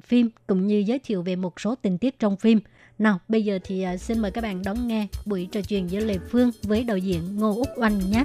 phim cũng như giới thiệu về một số tình tiết trong phim. Nào, bây giờ thì à, xin mời các bạn đón nghe buổi trò chuyện giữa Lê Phương với đạo diễn Ngô Úc Anh nhé.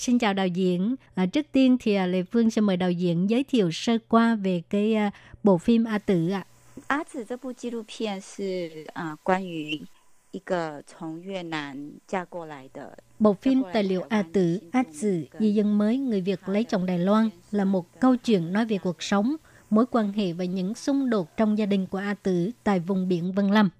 Xin chào đạo diễn. À, trước tiên thì à, Lê Phương sẽ mời đạo diễn giới thiệu sơ qua về cái à, bộ phim A Tử ạ. 阿紫这部纪录片是啊、呃关于一个从越南嫁过来的 Bộ phim tài liệu A Tử, A Tử, di dân mới người Việt lấy chồng Đài Loan là một câu chuyện nói về cuộc sống, mối quan hệ và những xung đột trong gia đình của A Tử tại vùng biển Vân Lâm.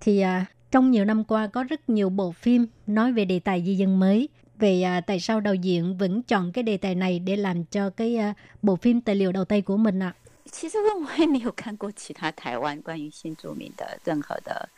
Thì à, trong nhiều năm qua có rất nhiều bộ phim nói về đề tài di dân mới. Về à, tại sao đạo diễn vẫn chọn cái đề tài này để làm cho cái à, bộ phim tài liệu đầu tay của mình ạ? 其实我也没有看过其他台湾关于新住民的任何的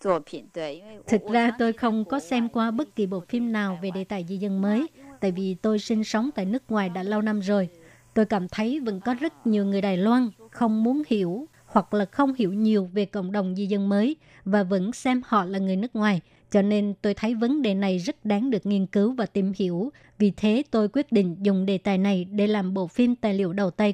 作品，对，因为我 Thực 我 ra 相 tôi 信 không 国 có 外 xem qua bất kỳ bộ phim nào về đề tài di dân mới, tại vì tôi sinh sống tại nước ngoài đã lâu năm rồi. Tôi cảm thấy vẫn có rất nhiều người Đài Loan không muốn hiểu hoặc là không hiểu nhiều về cộng đồng di dân mới và vẫn xem họ là người nước ngoài. cho nên tôi thấy vấn đề này rất đáng được nghiên cứu và tìm hiểu. Vì thế tôi quyết định dùng đề tài này để làm bộ phim tài liệu đầu tay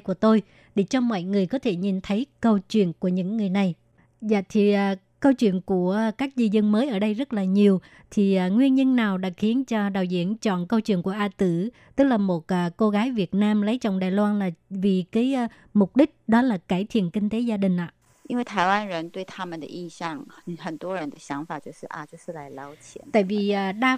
của tôi để cho mọi người có thể nhìn thấy câu chuyện của những người này. Dạ thì à, câu chuyện của các di dân mới ở đây rất là nhiều. Thì à, nguyên nhân nào đã khiến cho đạo diễn chọn câu chuyện của A Tử, tức là một à, cô gái Việt Nam lấy chồng Đài Loan là vì cái à, mục đích đó là cải thiện kinh tế gia đình ạ. 因为台湾人对他们的印象，很很多人的想法就是啊，就是来捞钱。 Tại vì à, đa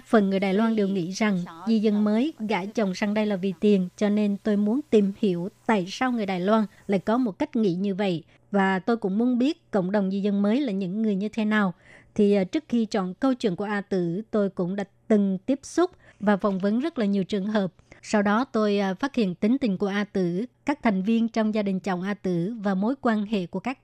phần người Đài Loan đều nghĩ rằng di dân mới gả chồng sang đây là vì tiền, cho nên tôi muốn tìm hiểu tại sao người Đài Loan lại có một cách nghĩ như vậy. Và tôi cũng muốn biết cộng đồng di dân mới là những người như thế nào. Thì à, trước khi chọn câu chuyện của A Tử, tôi cũng đã từng tiếp xúc và phỏng vấn rất là nhiều trường hợp. sau đó tôi à, phát hiện tính tình của A Tử, các thành viên trong gia đình chồng A Tử và mối quan hệ của các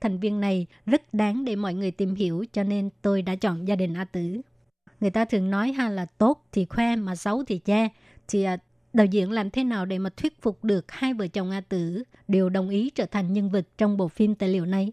thành viên này rất đáng để mọi người tìm hiểu cho nên tôi đã chọn gia đình A Tử. Người ta thường nói ha là tốt thì khoe mà xấu thì che. Thì à, đạo diễn làm thế nào để mà thuyết phục được hai vợ chồng A Tử đều đồng ý trở thành nhân vật trong bộ phim tài liệu này?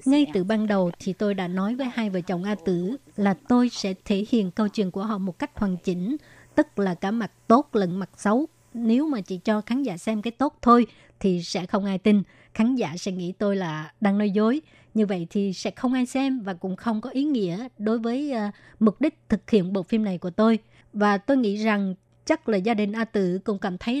Ngay từ ban đầu thì tôi đã nói với hai vợ chồng A Tử là tôi sẽ thể hiện câu chuyện của họ một cách hoàn chỉnh, tức là cả mặt tốt lẫn mặt xấu. Nếu mà chỉ cho khán giả xem cái tốt thôi thì sẽ không ai tin, khán giả sẽ nghĩ tôi là đang nói dối. Như vậy thì sẽ không ai xem và cũng không có ý nghĩa đối với uh, mục đích thực hiện bộ phim này của tôi. Và tôi nghĩ rằng chắc là gia đình A Tử cũng cảm thấy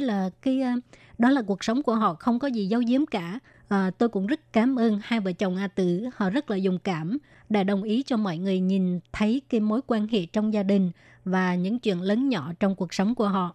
là cái ờ, đó là cuộc sống của họ không có gì giấu giếm cả. À, tôi cũng rất cảm ơn hai vợ chồng A Tử, họ rất là dũng cảm, đã đồng ý cho mọi người nhìn thấy cái mối quan hệ trong gia đình và những chuyện lớn nhỏ trong cuộc sống của họ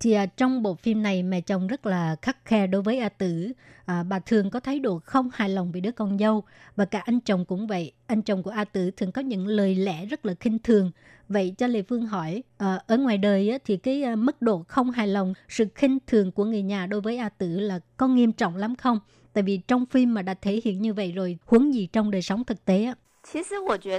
Thì à, trong bộ phim này mẹ chồng rất là khắc khe đối với A Tử. À, bà thường có thái độ không hài lòng về đứa con dâu và cả anh chồng cũng vậy. Anh chồng của A Tử thường có những lời lẽ rất là khinh thường. Vậy cho Lê Phương hỏi, à, ở ngoài đời á, thì cái à, mức độ không hài lòng, sự khinh thường của người nhà đối với A Tử là có nghiêm trọng lắm không? Tại vì trong phim mà đã thể hiện như vậy rồi, huống gì trong đời sống thực tế á. 其实我觉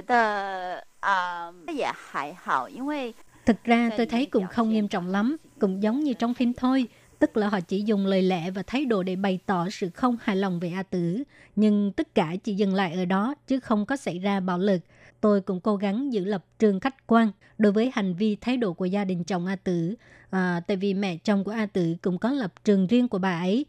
得啊、也还好，因为 Thực ra tôi thấy cũng không nghiêm trọng lắm, cũng giống như trong phim thôi. Tức là họ chỉ dùng lời lẽ và thái độ để bày tỏ sự không hài lòng về A Tử. Nhưng tất cả chỉ dừng lại ở đó, chứ không có xảy ra bạo lực. Tôi cũng cố gắng giữ lập trường khách quan đối với hành vi thái độ của gia đình chồng A Tử. À, tại vì mẹ chồng của A Tử cũng có lập trường riêng của bà ấy.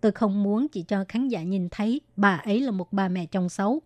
Tôi không muốn chỉ cho khán giả nhìn thấy bà ấy là một bà mẹ chồng xấu.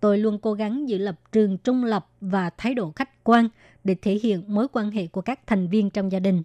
Tôi luôn cố gắng giữ lập trường trung lập và thái độ khách quan để thể hiện mối quan hệ của các thành viên trong gia đình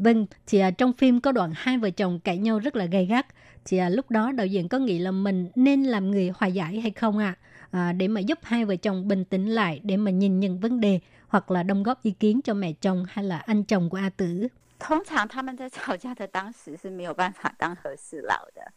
Vâng, thì à, trong phim có đoạn hai vợ chồng cãi nhau rất là gay gắt. Thì à, lúc đó đạo diễn có nghĩ là mình nên làm người hòa giải hay không ạ? À? để mà giúp hai vợ chồng bình tĩnh lại để mà nhìn nhận vấn đề hoặc là đóng góp ý kiến cho mẹ chồng hay là anh chồng của A Tử. 通常他们在吵架的当时是没有办法当和事佬的，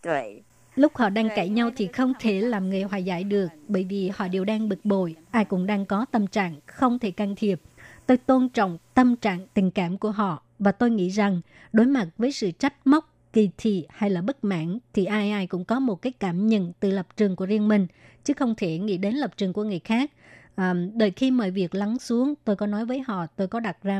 对， Lúc họ đang cãi nhau thì không thể làm người hòa giải được bởi vì họ đều đang bực bội, ai cũng đang có tâm trạng không thể can thiệp. Tôi tôn trọng tâm trạng tình cảm của họ và tôi nghĩ rằng đối mặt với sự trách móc, kỳ thị hay là bất mãn thì ai ai cũng có một cái cảm nhận từ lập trường của riêng mình chứ không thể nghĩ đến lập trường của người khác. À, đợi khi mọi việc lắng xuống, tôi có nói với họ, tôi có đặt ra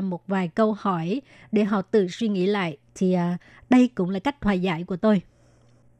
một vài câu hỏi để họ tự suy nghĩ lại. Thì à, đây cũng là cách hòa giải của tôi.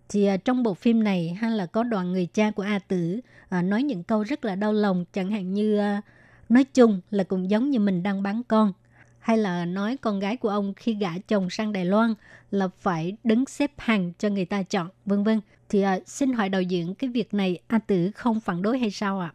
Thì à, trong bộ phim này hay là có đoàn người cha của A Tử à, nói những câu rất là đau lòng, chẳng hạn như à, nói chung là cũng giống như mình đang bán con hay là nói con gái của ông khi gả chồng sang Đài Loan là phải đứng xếp hàng cho người ta chọn, vân vân. Thì à, xin hỏi đạo diễn cái việc này A Tử không phản đối hay sao ạ?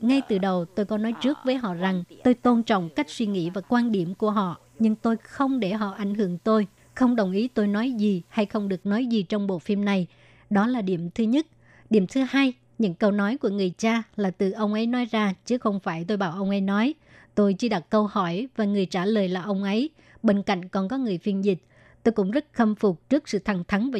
Ngay từ đầu tôi có nói trước với họ rằng tôi tôn trọng cách suy nghĩ và quan điểm của họ, nhưng tôi không để họ ảnh hưởng tôi, không đồng ý tôi nói gì hay không được nói gì trong bộ phim này. Đó là điểm thứ nhất. Điểm thứ hai, những câu nói của người cha là từ ông ấy nói ra chứ không phải tôi bảo ông ấy nói. Tôi chỉ đặt câu hỏi và người trả lời là ông ấy. Bên cạnh còn có người phiên dịch. Tôi cũng rất khâm phục trước sự thẳng thắn và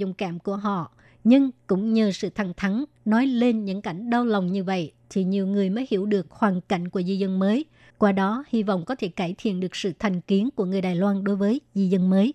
dũng cảm của họ. Nhưng cũng nhờ sự thẳng thắn nói lên những cảnh đau lòng như vậy thì nhiều người mới hiểu được hoàn cảnh của di dân mới. Qua đó, hy vọng có thể cải thiện được sự thành kiến của người Đài Loan đối với di dân mới.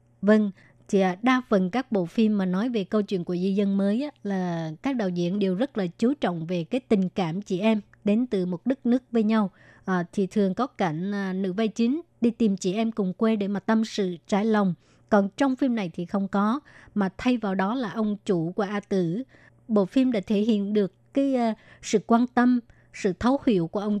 Vâng, thì đa phần các bộ phim mà nói về câu chuyện của di dân mới á, là các đạo diễn đều rất là chú trọng về cái tình cảm chị em đến từ một đất nước với nhau. À, thì thường có cảnh à, nữ vai chính đi tìm chị em cùng quê để mà tâm sự trải lòng. Còn trong phim này thì không có, mà thay vào đó là ông chủ của A Tử. Bộ phim đã thể hiện được cái à, sự quan tâm, sự thấu hiểu của ông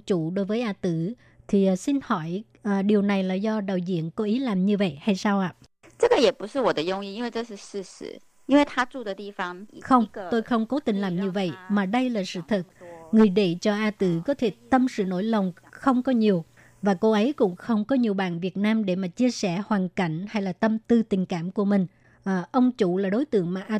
chủ đối với A Tử. Thì à, xin hỏi à, điều này là do đạo diễn cố ý làm như vậy hay sao ạ? 这个也不是我的用意，因为这是事实。因为他住的地方，一 Không, 一个 tôi không cố tình làm như vậy, mà đây là sự thật. Người để cho A Tử có thể tâm sự nỗi lòng không có nhiều. Và cô ấy cũng không có nhiều bạn Việt Nam để mà chia sẻ hoàn cảnh hay là tâm tư tình cảm của mình. À, ông chủ là đối tượng mà A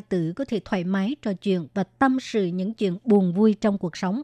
Tử có thể thoải mái trò chuyện và tâm sự những chuyện buồn vui trong cuộc sống.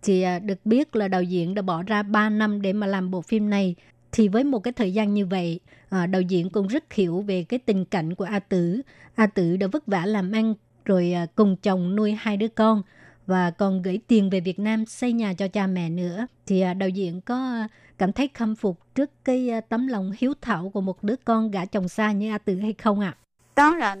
Thì à, được biết là đạo diễn đã bỏ ra 3 năm để mà làm bộ phim này. thì với một cái thời gian như vậy, à, đạo diễn cũng rất hiểu về cái tình cảnh của A Tử. A Tử đã vất vả làm ăn rồi à, cùng chồng nuôi hai đứa con và còn gửi tiền về Việt Nam xây nhà cho cha mẹ nữa. Thì à, đạo diễn có à, cảm thấy khâm phục trước cái à, tấm lòng hiếu thảo của một đứa con gả chồng xa như A Tử hay không ạ? 当然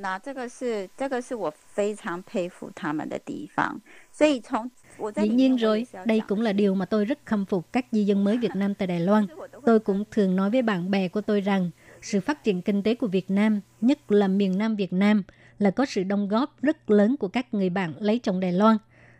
啦，这个是这个是我非常佩服他们的地方。所以从我在 Dĩ 里面 nhiên 我也 rồi, 是要 đây 讲 cũng là điều mà tôi rất khâm phục các di dân mới Việt Nam tại Đài Loan. Tôi cũng thường nói với bạn bè của tôi rằng sự phát triển kinh tế của Việt Nam, nhất là miền Nam Việt Nam, là có sự đóng góp rất lớn của các người bạn lấy chồng Đài Loan.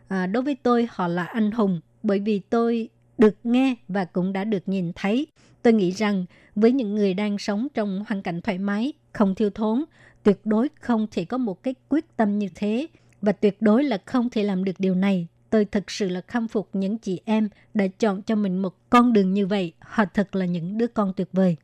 À, đối với tôi, họ là anh hùng bởi vì tôi được nghe và cũng đã được nhìn thấy. Tôi nghĩ rằng với những người đang sống trong hoàn cảnh thoải mái, không thiếu thốn, tuyệt đối không thể có một cái quyết tâm như thế và tuyệt đối là không thể làm được điều này. Tôi thực sự là khâm phục những chị em đã chọn cho mình một con đường như vậy. Họ thật là những đứa con tuyệt vời.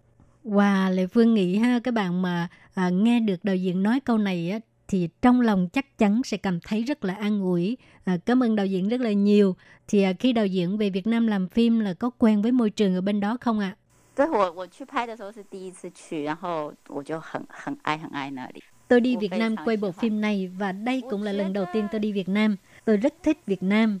Wow, Lệ Phương nghĩ ha, các bạn mà à, nghe được đạo diễn nói câu này á, thì trong lòng chắc chắn sẽ cảm thấy rất là an ủi. À, cảm ơn đạo diễn rất là nhiều. Thì à, khi đạo diễn về Việt Nam làm phim là có quen với môi trường ở bên đó không ạ? À? 对我我去拍的时候是第一次去，然后我就很很爱很爱那里。 Tôi đi Việt Nam quay bộ phim này và đây cũng là lần đầu tiên tôi đi Việt Nam. Tôi rất thích Việt Nam.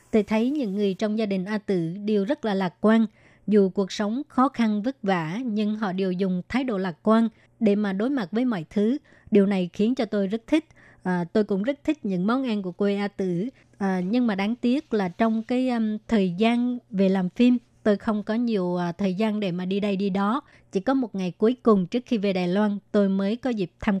Tôi thấy những người trong gia đình A Tử đều rất là lạc quan. Dù cuộc sống khó khăn vất vả nhưng họ đều dùng thái độ lạc quan để mà đối mặt với mọi thứ. Điều này khiến cho tôi rất thích. À, tôi cũng rất thích những món ăn của quê A Tử. À, nhưng mà đáng tiếc là trong cái um, thời gian về làm phim tôi không có nhiều à, thời gian để mà đi đây đi đó. Chỉ có một ngày cuối cùng trước khi về Đài Loan, tôi mới có dịp tham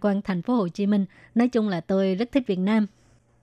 quan thành phố Hồ Chí Minh. Nói chung là tôi rất thích Việt Nam.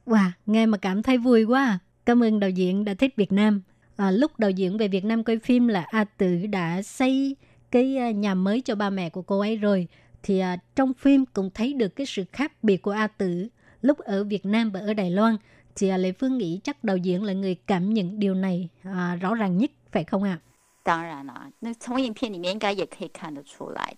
Wow, nghe mà cảm thấy vui quá. À. Cảm ơn đạo diễn đã thích Việt Nam. À, lúc đạo diễn về Việt Nam quay phim là A Tử đã xây cái à, nhà mới cho ba mẹ của cô ấy rồi. Thì à, trong phim cũng thấy được cái sự khác biệt của A Tử lúc ở Việt Nam và ở Đài Loan. Thì à, Lệ Phương nghĩ chắc đạo diễn là người cảm nhận điều này à, rõ ràng nhất phải không ạ? 当然啦，那从影片里面应该也可以看得出来，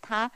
他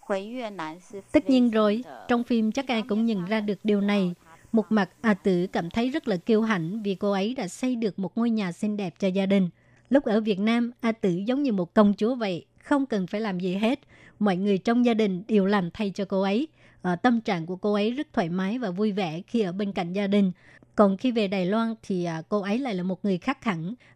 回越南是 Tất nhiên rồi, trong phim chắc ai cũng nhìn ra được điều này. Một mặt A Tử cảm thấy rất là kiêu hãnh vì cô ấy đã xây được một ngôi nhà xinh đẹp cho gia đình. Lúc ở Việt Nam, A Tử giống như một công chúa vậy, không cần phải làm gì hết. Mọi người trong gia đình đều làm thay cho cô ấy. À, tâm trạng của cô ấy rất thoải mái và vui vẻ khi ở bên cạnh gia đình. Còn khi về Đài Loan thì à, cô ấy lại là một người khác hẳn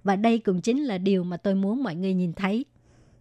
và đây cũng chính là điều mà tôi muốn mọi người nhìn thấy.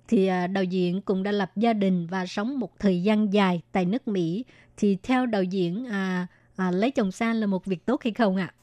Thì à, đạo diễn cũng đã lập gia đình và sống một thời gian dài tại nước Mỹ. Thì theo đạo diễn à, à, lấy chồng xa là một việc tốt hay không ạ? À?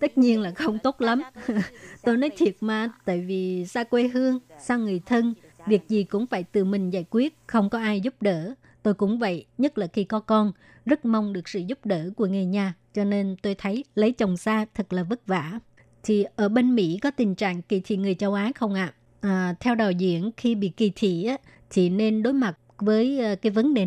Tất nhiên là không tốt lắm. tôi nói thiệt mà, tại vì xa quê hương, dạ. xa người thân, dạ. việc gì cũng phải tự mình giải quyết, không có ai giúp đỡ Tôi cũng vậy, nhất là khi có con, rất mong được sự giúp đỡ của người nhà, cho nên tôi thấy lấy chồng xa thật là vất vả. Thì ở bên Mỹ có tình trạng kỳ thị người châu Á không ạ? À? À, theo đạo diễn, khi bị kỳ thị á, thì nên đối mặt với ờ, cái vấn đề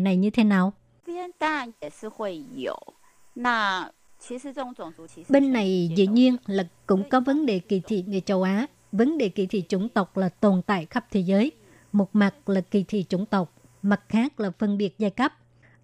này như thế nào? Bên này dĩ nhiên là cũng có vấn đề kỳ thị người châu Á. Vấn đề kỳ thị chủng tộc là tồn tại khắp thế giới. Một mặt là kỳ thị chủng tộc, mặt khác là phân biệt giai cấp.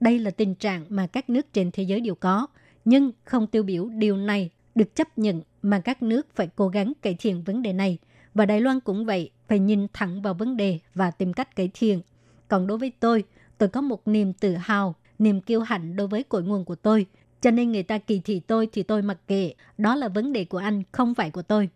Đây là tình trạng mà các nước trên thế giới đều có, nhưng không tiêu biểu điều này được chấp nhận mà các nước phải cố gắng cải thiện vấn đề này. Và Đài Loan cũng vậy, phải nhìn thẳng vào vấn đề và tìm cách cải thiện. Còn đối với tôi, tôi có một niềm tự hào, niềm kiêu hãnh đối với cội nguồn của tôi. Cho nên người ta kỳ thị tôi thì tôi mặc kệ. Đó là vấn đề của anh, không phải của tôi.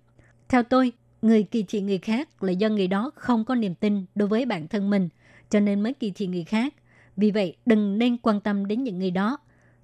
Theo tôi, người kỳ thị người khác là do người đó không có niềm tin đối với bản thân mình – cho nên mới kỳ thị người khác. Vì vậy, đừng nên quan tâm đến những người đó.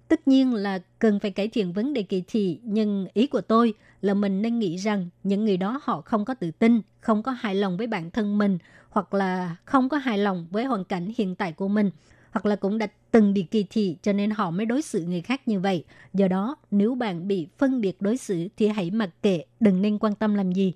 Tất nhiên là cần phải cải thiện vấn đề kỳ thị, nhưng ý của tôi là mình nên nghĩ rằng những người đó họ không có tự tin, không có hài lòng với bản thân mình, hoặc là không có hài lòng với hoàn cảnh hiện tại của mình, hoặc là cũng đã từng bị kỳ thị cho nên họ mới đối xử người khác như vậy. Do đó, nếu bạn bị phân biệt đối xử thì hãy mặc kệ, đừng nên quan tâm làm gì.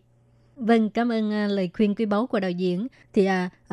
Vâng, cảm ơn uh, lời khuyên quý báu của đạo diễn. Thì uh,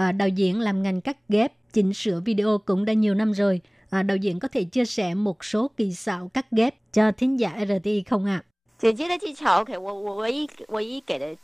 uh, đạo diễn làm ngành cắt ghép, chỉnh sửa video cũng đã nhiều năm rồi. Uh, đạo diễn có thể chia sẻ một số kỳ xảo cắt ghép cho thính giả RTI không ạ? À? 剪接的技巧，OK，我我唯一唯一给的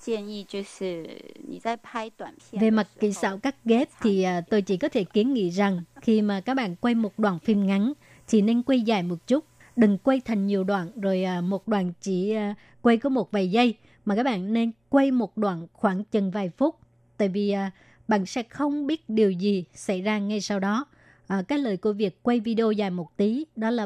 建议就是你在拍短片。 Về mặt kỳ xảo cắt ghép thì uh, tôi chỉ có thể kiến nghị rằng khi mà các bạn quay một đoạn phim ngắn thì nên quay dài một chút, đừng quay thành nhiều đoạn rồi uh, một đoạn chỉ uh, quay có một vài giây mà các bạn nên quay một đoạn khoảng chừng vài phút tại vì à, bạn sẽ không biết điều gì xảy ra ngay sau đó à, cái lời của việc quay video dài một tí đó là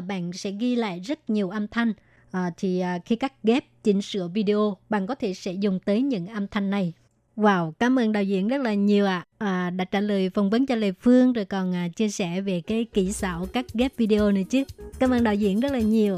bạn sẽ ghi lại rất nhiều âm thanh à, thì à, khi cắt ghép chỉnh sửa video bạn có thể sẽ dùng tới những âm thanh này Wow, cảm ơn đạo diễn rất là nhiều ạ. À. À, đã trả lời phỏng vấn cho Lê Phương rồi còn à, chia sẻ về cái kỹ xảo cắt ghép video nữa chứ. Cảm ơn đạo diễn rất là nhiều.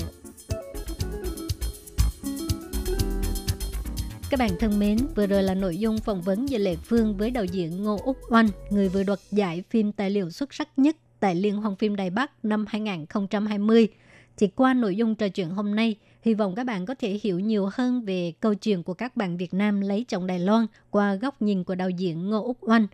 Các bạn thân mến, vừa rồi là nội dung phỏng vấn về Lệ Phương với đạo diễn Ngô Úc Oanh, người vừa đoạt giải phim tài liệu xuất sắc nhất tại Liên hoan phim Đài Bắc năm 2020. Chỉ qua nội dung trò chuyện hôm nay, hy vọng các bạn có thể hiểu nhiều hơn về câu chuyện của các bạn Việt Nam lấy chồng Đài Loan qua góc nhìn của đạo diễn Ngô Úc Oanh.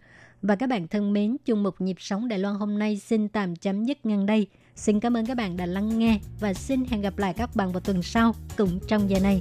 Và các bạn thân mến, chung mục nhịp sống Đài Loan hôm nay xin tạm chấm dứt ngang đây. Xin cảm ơn các bạn đã lắng nghe và xin hẹn gặp lại các bạn vào tuần sau cũng trong giờ này.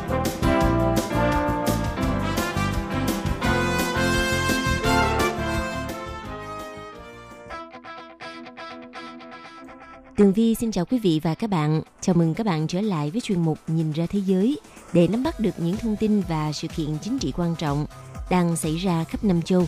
Tường Vi xin chào quý vị và các bạn. Chào mừng các bạn trở lại với chuyên mục Nhìn ra thế giới để nắm bắt được những thông tin và sự kiện chính trị quan trọng đang xảy ra khắp năm châu.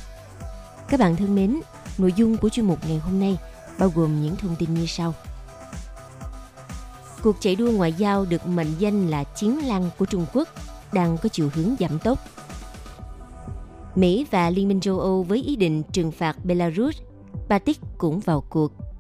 Các bạn thân mến, nội dung của chuyên mục ngày hôm nay bao gồm những thông tin như sau. Cuộc chạy đua ngoại giao được mệnh danh là chiến lăng của Trung Quốc đang có chiều hướng giảm tốc. Mỹ và Liên minh châu Âu với ý định trừng phạt Belarus, Baltic cũng vào cuộc.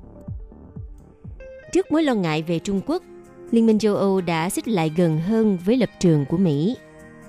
Trước mối lo ngại về Trung Quốc, Liên minh châu Âu đã xích lại gần hơn với lập trường của Mỹ.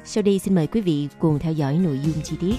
Sau đây xin mời quý vị cùng theo dõi nội dung chi tiết.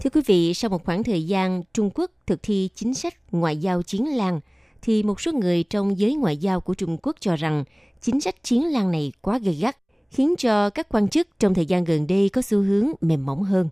Thưa quý vị, sau một khoảng thời gian Trung Quốc thực thi chính sách ngoại giao chiến lan, thì một số người trong giới ngoại giao của Trung Quốc cho rằng chính sách chiến lan này quá gay gắt, khiến cho các quan chức trong thời gian gần đây có xu hướng mềm mỏng hơn.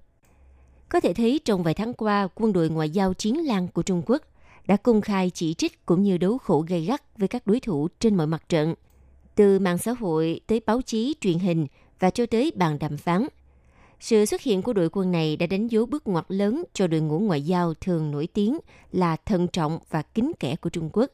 Có thể thấy trong vài tháng qua, quân đội ngoại giao chiến lan của Trung Quốc đã công khai chỉ trích cũng như đấu khổ gay gắt với các đối thủ trên mọi mặt trận, từ mạng xã hội tới báo chí, truyền hình và cho tới bàn đàm phán. Sự xuất hiện của đội quân này đã đánh dấu bước ngoặt lớn cho đội ngũ ngoại giao thường nổi tiếng là thận trọng và kính kẽ của Trung Quốc.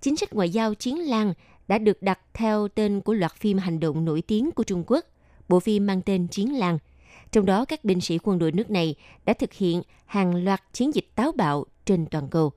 Chính sách ngoại giao chiến lan đã được đặt theo tên của loạt phim hành động nổi tiếng của Trung Quốc, bộ phim mang tên Chiến Lan – trong đó, các binh sĩ quân đội nước này đã thực hiện hàng loạt chiến dịch táo bạo trên toàn cầu.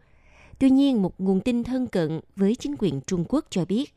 Tuy nhiên, một nguồn tin thân cận với chính quyền Trung Quốc cho biết,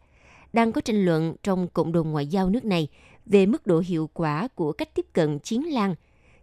đang có tranh luận trong cộng đồng ngoại giao nước này về mức độ hiệu quả của cách tiếp cận chiến lan,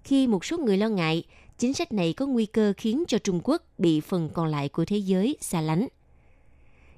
khi một số người lo ngại chính sách này có nguy cơ khiến cho Trung Quốc bị phần còn lại của thế giới xa lánh.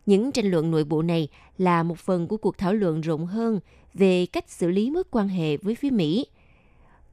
Những tranh luận nội bộ này là một phần của cuộc thảo luận rộng hơn về cách xử lý mối quan hệ với phía Mỹ –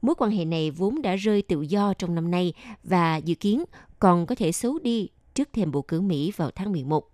Mối quan hệ này vốn đã rơi tự do trong năm nay và dự kiến còn có thể xấu đi trước thềm bầu cử Mỹ vào tháng 11.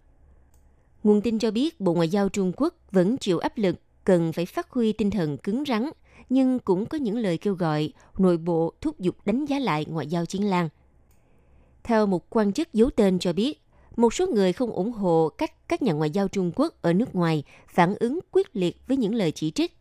Nguồn tin cho biết Bộ Ngoại giao Trung Quốc vẫn chịu áp lực cần phải phát huy tinh thần cứng rắn, nhưng cũng có những lời kêu gọi nội bộ thúc giục đánh giá lại ngoại giao chiến lan. Theo một quan chức giấu tên cho biết, một số người không ủng hộ cách các nhà ngoại giao Trung Quốc ở nước ngoài phản ứng quyết liệt với những lời chỉ trích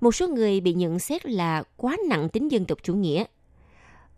một số người bị nhận xét là quá nặng tính dân tộc chủ nghĩa.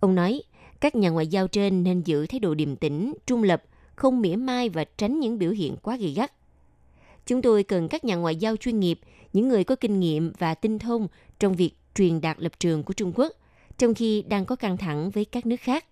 Ông nói, các nhà ngoại giao trên nên giữ thái độ điềm tĩnh, trung lập, không mỉa mai và tránh những biểu hiện quá gay gắt. Chúng tôi cần các nhà ngoại giao chuyên nghiệp, những người có kinh nghiệm và tinh thông trong việc truyền đạt lập trường của Trung Quốc, trong khi đang có căng thẳng với các nước khác.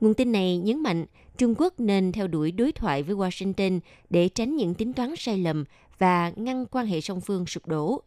Nguồn tin này nhấn mạnh Trung Quốc nên theo đuổi đối thoại với Washington để tránh những tính toán sai lầm và ngăn quan hệ song phương sụp đổ.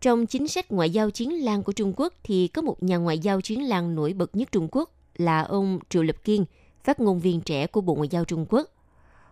Trong chính sách ngoại giao chiến lan của Trung Quốc thì có một nhà ngoại giao chiến lan nổi bật nhất Trung Quốc là ông Triệu Lập Kiên, phát ngôn viên trẻ của Bộ Ngoại giao Trung Quốc.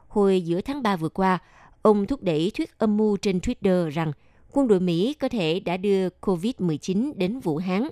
Hồi giữa tháng 3 vừa qua, ông thúc đẩy thuyết âm mưu trên Twitter rằng quân đội Mỹ có thể đã đưa COVID-19 đến Vũ Hán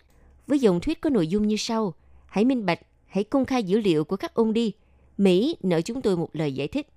với dòng thuyết có nội dung như sau. Hãy minh bạch, hãy công khai dữ liệu của các ông đi. Mỹ nợ chúng tôi một lời giải thích.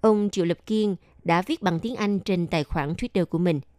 Ông Triệu Lập Kiên đã viết bằng tiếng Anh trên tài khoản Twitter của mình –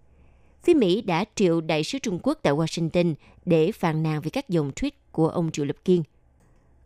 phía Mỹ đã triệu đại sứ Trung Quốc tại Washington để phàn nàn về các dòng tweet của ông Triệu Lập Kiên.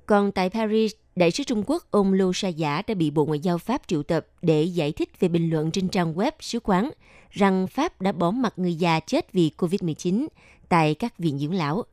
Còn tại Paris, đại sứ Trung Quốc ông Lô Sa Giả đã bị Bộ Ngoại giao Pháp triệu tập để giải thích về bình luận trên trang web sứ quán rằng Pháp đã bỏ mặt người già chết vì COVID-19 tại các viện dưỡng lão.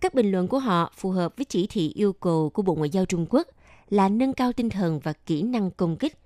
Các bình luận của họ phù hợp với chỉ thị yêu cầu của Bộ Ngoại giao Trung Quốc là nâng cao tinh thần và kỹ năng công kích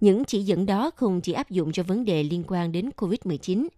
những chỉ dẫn đó không chỉ áp dụng cho vấn đề liên quan đến COVID-19,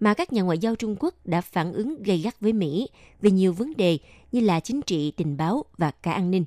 mà các nhà ngoại giao Trung Quốc đã phản ứng gay gắt với Mỹ về nhiều vấn đề như là chính trị, tình báo và cả an ninh.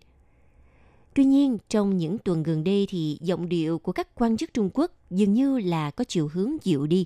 Tuy nhiên, trong những tuần gần đây thì giọng điệu của các quan chức Trung Quốc dường như là có chiều hướng dịu đi.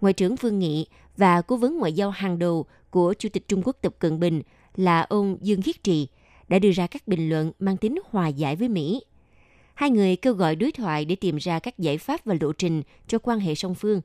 Ngoại trưởng Vương Nghị và cố vấn ngoại giao hàng đầu của Chủ tịch Trung Quốc Tập Cận Bình là ông Dương Khiết Trì đã đưa ra các bình luận mang tính hòa giải với Mỹ – Hai người kêu gọi đối thoại để tìm ra các giải pháp và lộ trình cho quan hệ song phương.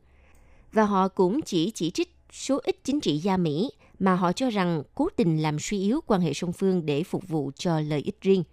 Và họ cũng chỉ chỉ trích số ít chính trị gia Mỹ mà họ cho rằng cố tình làm suy yếu quan hệ song phương để phục vụ cho lợi ích riêng.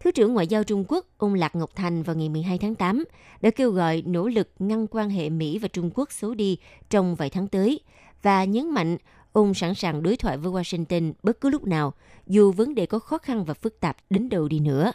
Thứ trưởng Ngoại giao Trung Quốc ông Lạc Ngọc Thành vào ngày 12 tháng 8 đã kêu gọi nỗ lực ngăn quan hệ Mỹ và Trung Quốc xấu đi trong vài tháng tới và nhấn mạnh ông sẵn sàng đối thoại với Washington bất cứ lúc nào, dù vấn đề có khó khăn và phức tạp đến đâu đi nữa.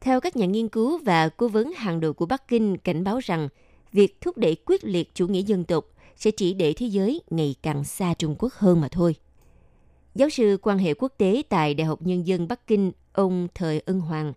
Theo các nhà nghiên cứu và cố vấn hàng đầu của Bắc Kinh cảnh báo rằng, việc thúc đẩy quyết liệt chủ nghĩa dân tộc sẽ chỉ để thế giới ngày càng xa Trung Quốc hơn mà thôi. Giáo sư quan hệ quốc tế tại Đại học Nhân dân Bắc Kinh, ông Thời Ân Hoàng,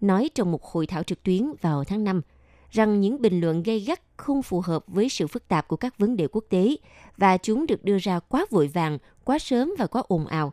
nói trong một hội thảo trực tuyến vào tháng 5 rằng những bình luận gây gắt không phù hợp với sự phức tạp của các vấn đề quốc tế và chúng được đưa ra quá vội vàng, quá sớm và quá ồn ào.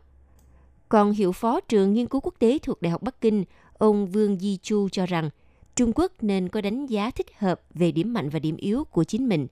Còn hiệu phó trường nghiên cứu quốc tế thuộc Đại học Bắc Kinh, ông Vương Di Chu cho rằng Trung Quốc nên có đánh giá thích hợp về điểm mạnh và điểm yếu của chính mình.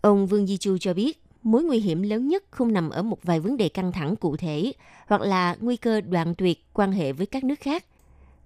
Ông Vương Di Chu cho biết, mối nguy hiểm lớn nhất không nằm ở một vài vấn đề căng thẳng cụ thể hoặc là nguy cơ đoạn tuyệt quan hệ với các nước khác,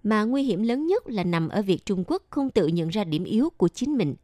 mà nguy hiểm lớn nhất là nằm ở việc Trung Quốc không tự nhận ra điểm yếu của chính mình.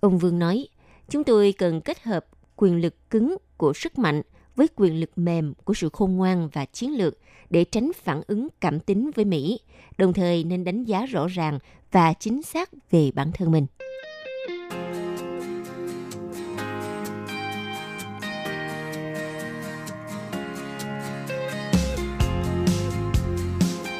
Ông Vương nói, chúng tôi cần kết hợp quyền lực cứng của sức mạnh với quyền lực mềm của sự khôn ngoan và chiến lược để tránh phản ứng cảm tính với Mỹ, đồng thời nên đánh giá rõ ràng và chính xác về bản thân mình.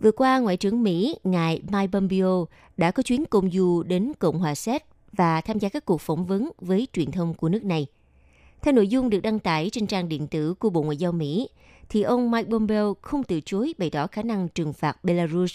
Vừa qua, Ngoại trưởng Mỹ, ngài Mike Pompeo đã có chuyến công du đến Cộng hòa Séc và tham gia các cuộc phỏng vấn với truyền thông của nước này. Theo nội dung được đăng tải trên trang điện tử của Bộ Ngoại giao Mỹ, thì ông Mike Pompeo không từ chối bày tỏ khả năng trừng phạt Belarus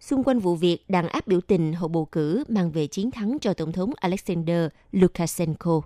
xung quanh vụ việc đàn áp biểu tình hậu bầu cử mang về chiến thắng cho Tổng thống Alexander Lukashenko.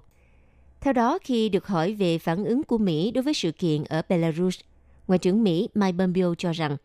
Theo đó, khi được hỏi về phản ứng của Mỹ đối với sự kiện ở Belarus, Ngoại trưởng Mỹ Mike Pompeo cho rằng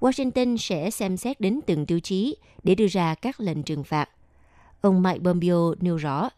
Washington sẽ xem xét đến từng tiêu chí để đưa ra các lệnh trừng phạt. Ông Mike Pompeo nêu rõ,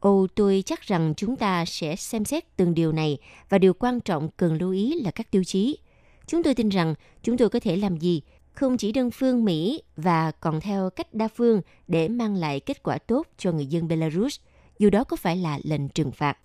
Ồ, tôi chắc rằng chúng ta sẽ xem xét từng điều này và điều quan trọng cần lưu ý là các tiêu chí. Chúng tôi tin rằng chúng tôi có thể làm gì, không chỉ đơn phương Mỹ và còn theo cách đa phương để mang lại kết quả tốt cho người dân Belarus, dù đó có phải là lệnh trừng phạt.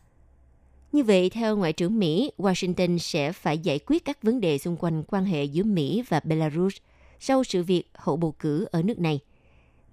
Như vậy, theo Ngoại trưởng Mỹ, Washington sẽ phải giải quyết các vấn đề xung quanh quan hệ giữa Mỹ và Belarus sau sự việc hậu bầu cử ở nước này.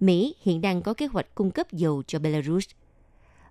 Mỹ hiện đang có kế hoạch cung cấp dầu cho Belarus.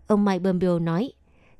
Ông Mike Pompeo nói,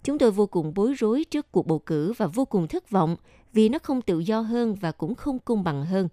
Chúng tôi vô cùng bối rối trước cuộc bầu cử và vô cùng thất vọng vì nó không tự do hơn và cũng không công bằng hơn.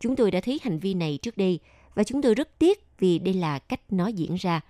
Chúng tôi đã thấy hành vi này trước đây và chúng tôi rất tiếc vì đây là cách nó diễn ra.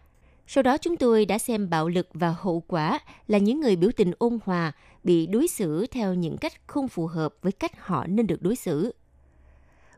Sau đó chúng tôi đã xem bạo lực và hậu quả là những người biểu tình ôn hòa bị đối xử theo những cách không phù hợp với cách họ nên được đối xử.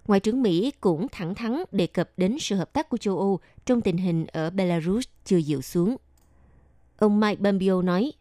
Ngoại trưởng Mỹ cũng thẳng thắn đề cập đến sự hợp tác của châu Âu trong tình hình ở Belarus chưa dịu xuống. Ông Mike Pompeo nói,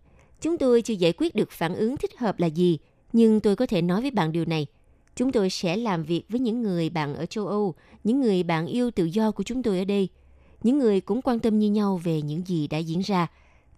chúng tôi chưa giải quyết được phản ứng thích hợp là gì, nhưng tôi có thể nói với bạn điều này. Chúng tôi sẽ làm việc với những người bạn ở châu Âu, những người bạn yêu tự do của chúng tôi ở đây – những người cũng quan tâm như nhau về những gì đã diễn ra.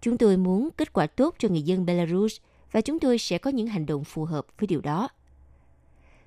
Chúng tôi muốn kết quả tốt cho người dân Belarus và chúng tôi sẽ có những hành động phù hợp với điều đó.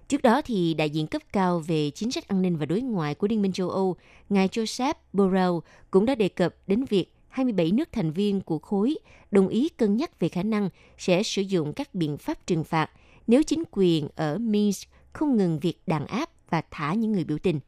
Trước đó thì đại diện cấp cao về chính sách an ninh và đối ngoại của Liên minh châu Âu, ngài Joseph Borrell cũng đã đề cập đến việc 27 nước thành viên của khối đồng ý cân nhắc về khả năng sẽ sử dụng các biện pháp trừng phạt nếu chính quyền ở Minsk không ngừng việc đàn áp và thả những người biểu tình.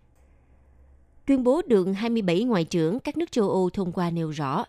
Tuyên bố được 27 ngoại trưởng các nước châu Âu thông qua nêu rõ,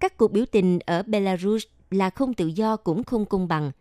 các cuộc biểu tình ở Belarus là không tự do cũng không công bằng.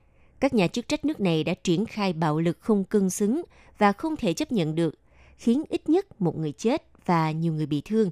Các nhà chức trách nước này đã triển khai bạo lực không cân xứng và không thể chấp nhận được, khiến ít nhất một người chết và nhiều người bị thương,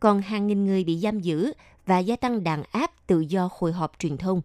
còn hàng nghìn người bị giam giữ và gia tăng đàn áp tự do hội họp truyền thông.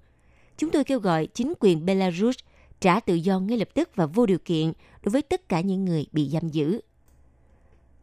Chúng tôi kêu gọi chính quyền Belarus trả tự do ngay lập tức và vô điều kiện đối với tất cả những người bị giam giữ.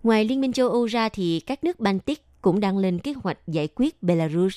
Ngoài Liên minh châu Âu ra thì các nước Baltic cũng đang lên kế hoạch giải quyết Belarus.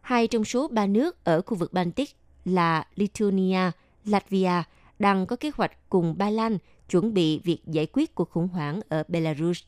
Hai trong số ba nước ở khu vực Baltic là Lithuania, Latvia đang có kế hoạch cùng Ba Lan chuẩn bị việc giải quyết cuộc khủng hoảng ở Belarus.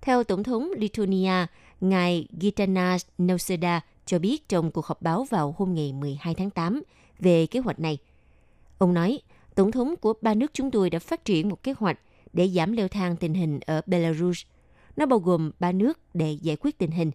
Theo Tổng thống Lithuania, ngài Gitanas Nauseda cho biết trong cuộc họp báo vào hôm ngày 12 tháng 8 về kế hoạch này. Ông nói, Tổng thống của ba nước chúng tôi đã phát triển một kế hoạch để giảm leo thang tình hình ở Belarus. Nó bao gồm ba nước để giải quyết tình hình.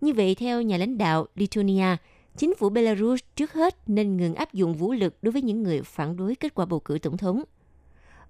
Như vậy, theo nhà lãnh đạo Lithuania, chính phủ Belarus trước hết nên ngừng áp dụng vũ lực đối với những người phản đối kết quả bầu cử tổng thống.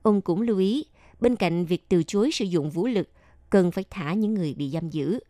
Ông cũng lưu ý, bên cạnh việc từ chối sử dụng vũ lực, cần phải thả những người bị giam giữ.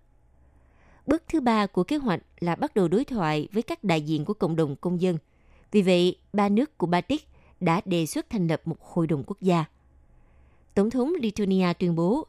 Bước thứ ba của kế hoạch là bắt đầu đối thoại với các đại diện của cộng đồng công dân. Vì vậy, ba nước của Baltic đã đề xuất thành lập một hội đồng quốc gia. Tổng thống Lithuania tuyên bố,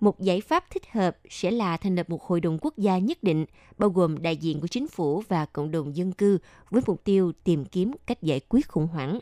một giải pháp thích hợp sẽ là thành lập một hội đồng quốc gia nhất định, bao gồm đại diện của chính phủ và cộng đồng dân cư với mục tiêu tìm kiếm cách giải quyết khủng hoảng.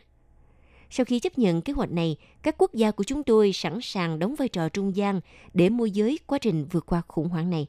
Sau khi chấp nhận kế hoạch này, các quốc gia của chúng tôi sẵn sàng đóng vai trò trung gian để môi giới quá trình vượt qua khủng hoảng này.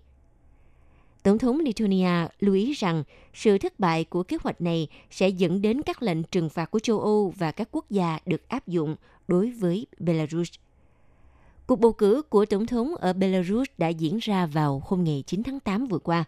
Tổng thống Lithuania lưu ý rằng sự thất bại của kế hoạch này sẽ dẫn đến các lệnh trừng phạt của châu Âu và các quốc gia được áp dụng đối với Belarus. Cuộc bầu cử của tổng thống ở Belarus đã diễn ra vào hôm ngày 9 tháng 8 vừa qua.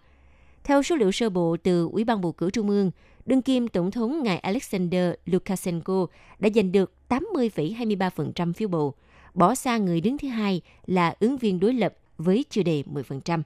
Theo số liệu sơ bộ từ Ủy ban bầu cử Trung ương, đương kim tổng thống ngài Alexander Lukashenko đã giành được 80,23% phiếu bầu, bỏ xa người đứng thứ hai là ứng viên đối lập với chưa đầy 10%.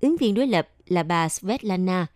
Ứng viên đối lập là bà Svetlana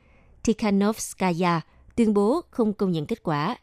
Tikhanovskaya tuyên bố không công nhận kết quả.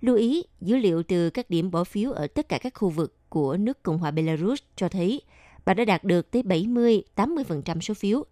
Lưu ý, dữ liệu từ các điểm bỏ phiếu ở tất cả các khu vực của nước Cộng hòa Belarus cho thấy bà đã đạt được tới 70-80% số phiếu.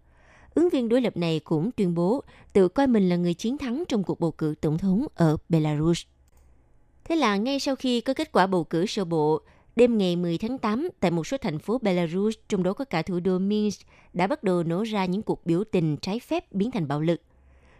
Ứng viên đối lập này cũng tuyên bố tự coi mình là người chiến thắng trong cuộc bầu cử tổng thống ở Belarus. Thế là ngay sau khi có kết quả bầu cử sơ bộ, đêm ngày 10 tháng 8 tại một số thành phố Belarus, trong đó có cả thủ đô Minsk, đã bắt đầu nổ ra những cuộc biểu tình trái phép biến thành bạo lực.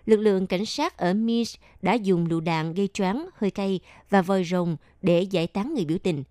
Lực lượng cảnh sát ở Minsk đã dùng lựu đạn gây choáng, hơi cay và vòi rồng để giải tán người biểu tình.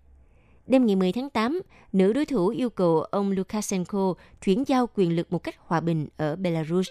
Đêm ngày 10 tháng 8, nữ đối thủ yêu cầu ông Lukashenko chuyển giao quyền lực một cách hòa bình ở Belarus.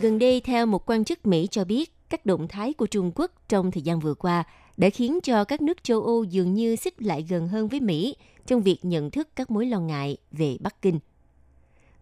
Gần đây, theo một quan chức Mỹ cho biết, các động thái của Trung Quốc trong thời gian vừa qua đã khiến cho các nước châu Âu dường như xích lại gần hơn với Mỹ trong việc nhận thức các mối lo ngại về Bắc Kinh.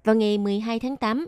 Vào ngày 12 tháng 8,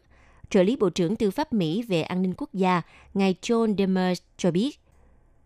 trợ lý Bộ trưởng Tư pháp Mỹ về an ninh quốc gia, ngài John Demers cho biết,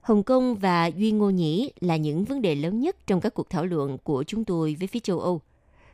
Hồng Kông và Duy Ngô Nhĩ là những vấn đề lớn nhất trong các cuộc thảo luận của chúng tôi với phía châu Âu.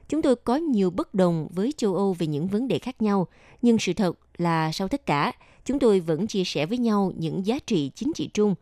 Chúng tôi có nhiều bất đồng với châu Âu về những vấn đề khác nhau, nhưng sự thật là sau tất cả, chúng tôi vẫn chia sẻ với nhau những giá trị chính trị chung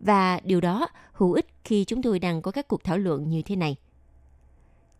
và điều đó hữu ích khi chúng tôi đang có các cuộc thảo luận như thế này.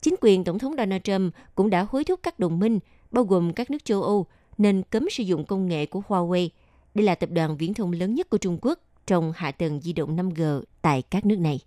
Chính quyền Tổng thống Donald Trump cũng đã hối thúc các đồng minh, bao gồm các nước châu Âu, nên cấm sử dụng công nghệ của Huawei. Đây là tập đoàn viễn thông lớn nhất của Trung Quốc trong hạ tầng di động 5G tại các nước này.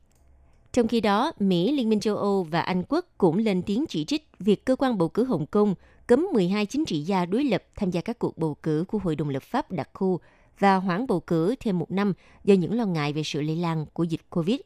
Trong khi đó, Mỹ, Liên minh châu Âu và Anh quốc cũng lên tiếng chỉ trích việc cơ quan bầu cử Hồng Kông cấm 12 chính trị gia đối lập tham gia các cuộc bầu cử của Hội đồng lập pháp đặc khu và hoãn bầu cử thêm một năm do những lo ngại về sự lây lan của dịch COVID.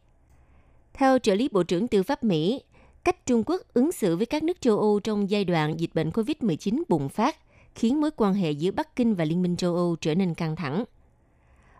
Theo trợ lý Bộ trưởng Tư pháp Mỹ, cách Trung Quốc ứng xử với các nước châu Âu trong giai đoạn dịch bệnh COVID-19 bùng phát khiến mối quan hệ giữa Bắc Kinh và Liên minh châu Âu trở nên căng thẳng.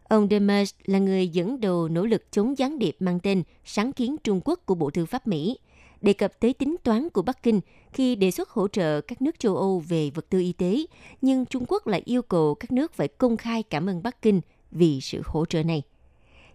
Ông Demers là người dẫn đầu nỗ lực chống gián điệp mang tên Sáng kiến Trung Quốc của Bộ Tư pháp Mỹ, đề cập tới tính toán của Bắc Kinh khi đề xuất hỗ trợ các nước châu Âu về vật tư y tế, nhưng Trung Quốc lại yêu cầu các nước phải công khai cảm ơn Bắc Kinh vì sự hỗ trợ này.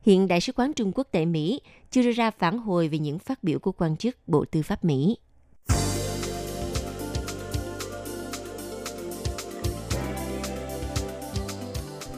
Hiện Đại sứ quán Trung Quốc tại Mỹ chưa đưa ra phản hồi về những phát biểu của quan chức Bộ Tư pháp Mỹ.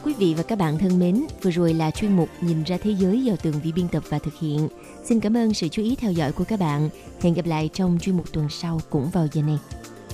Quý vị và các bạn thân mến, vừa rồi là chuyên mục Nhìn ra thế giới do tường vi biên tập và thực hiện. Xin cảm ơn sự chú ý theo dõi của các bạn. Hẹn gặp lại trong chuyên mục tuần sau cũng vào giờ này.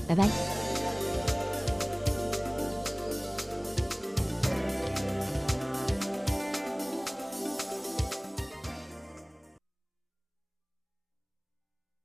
Bye bye!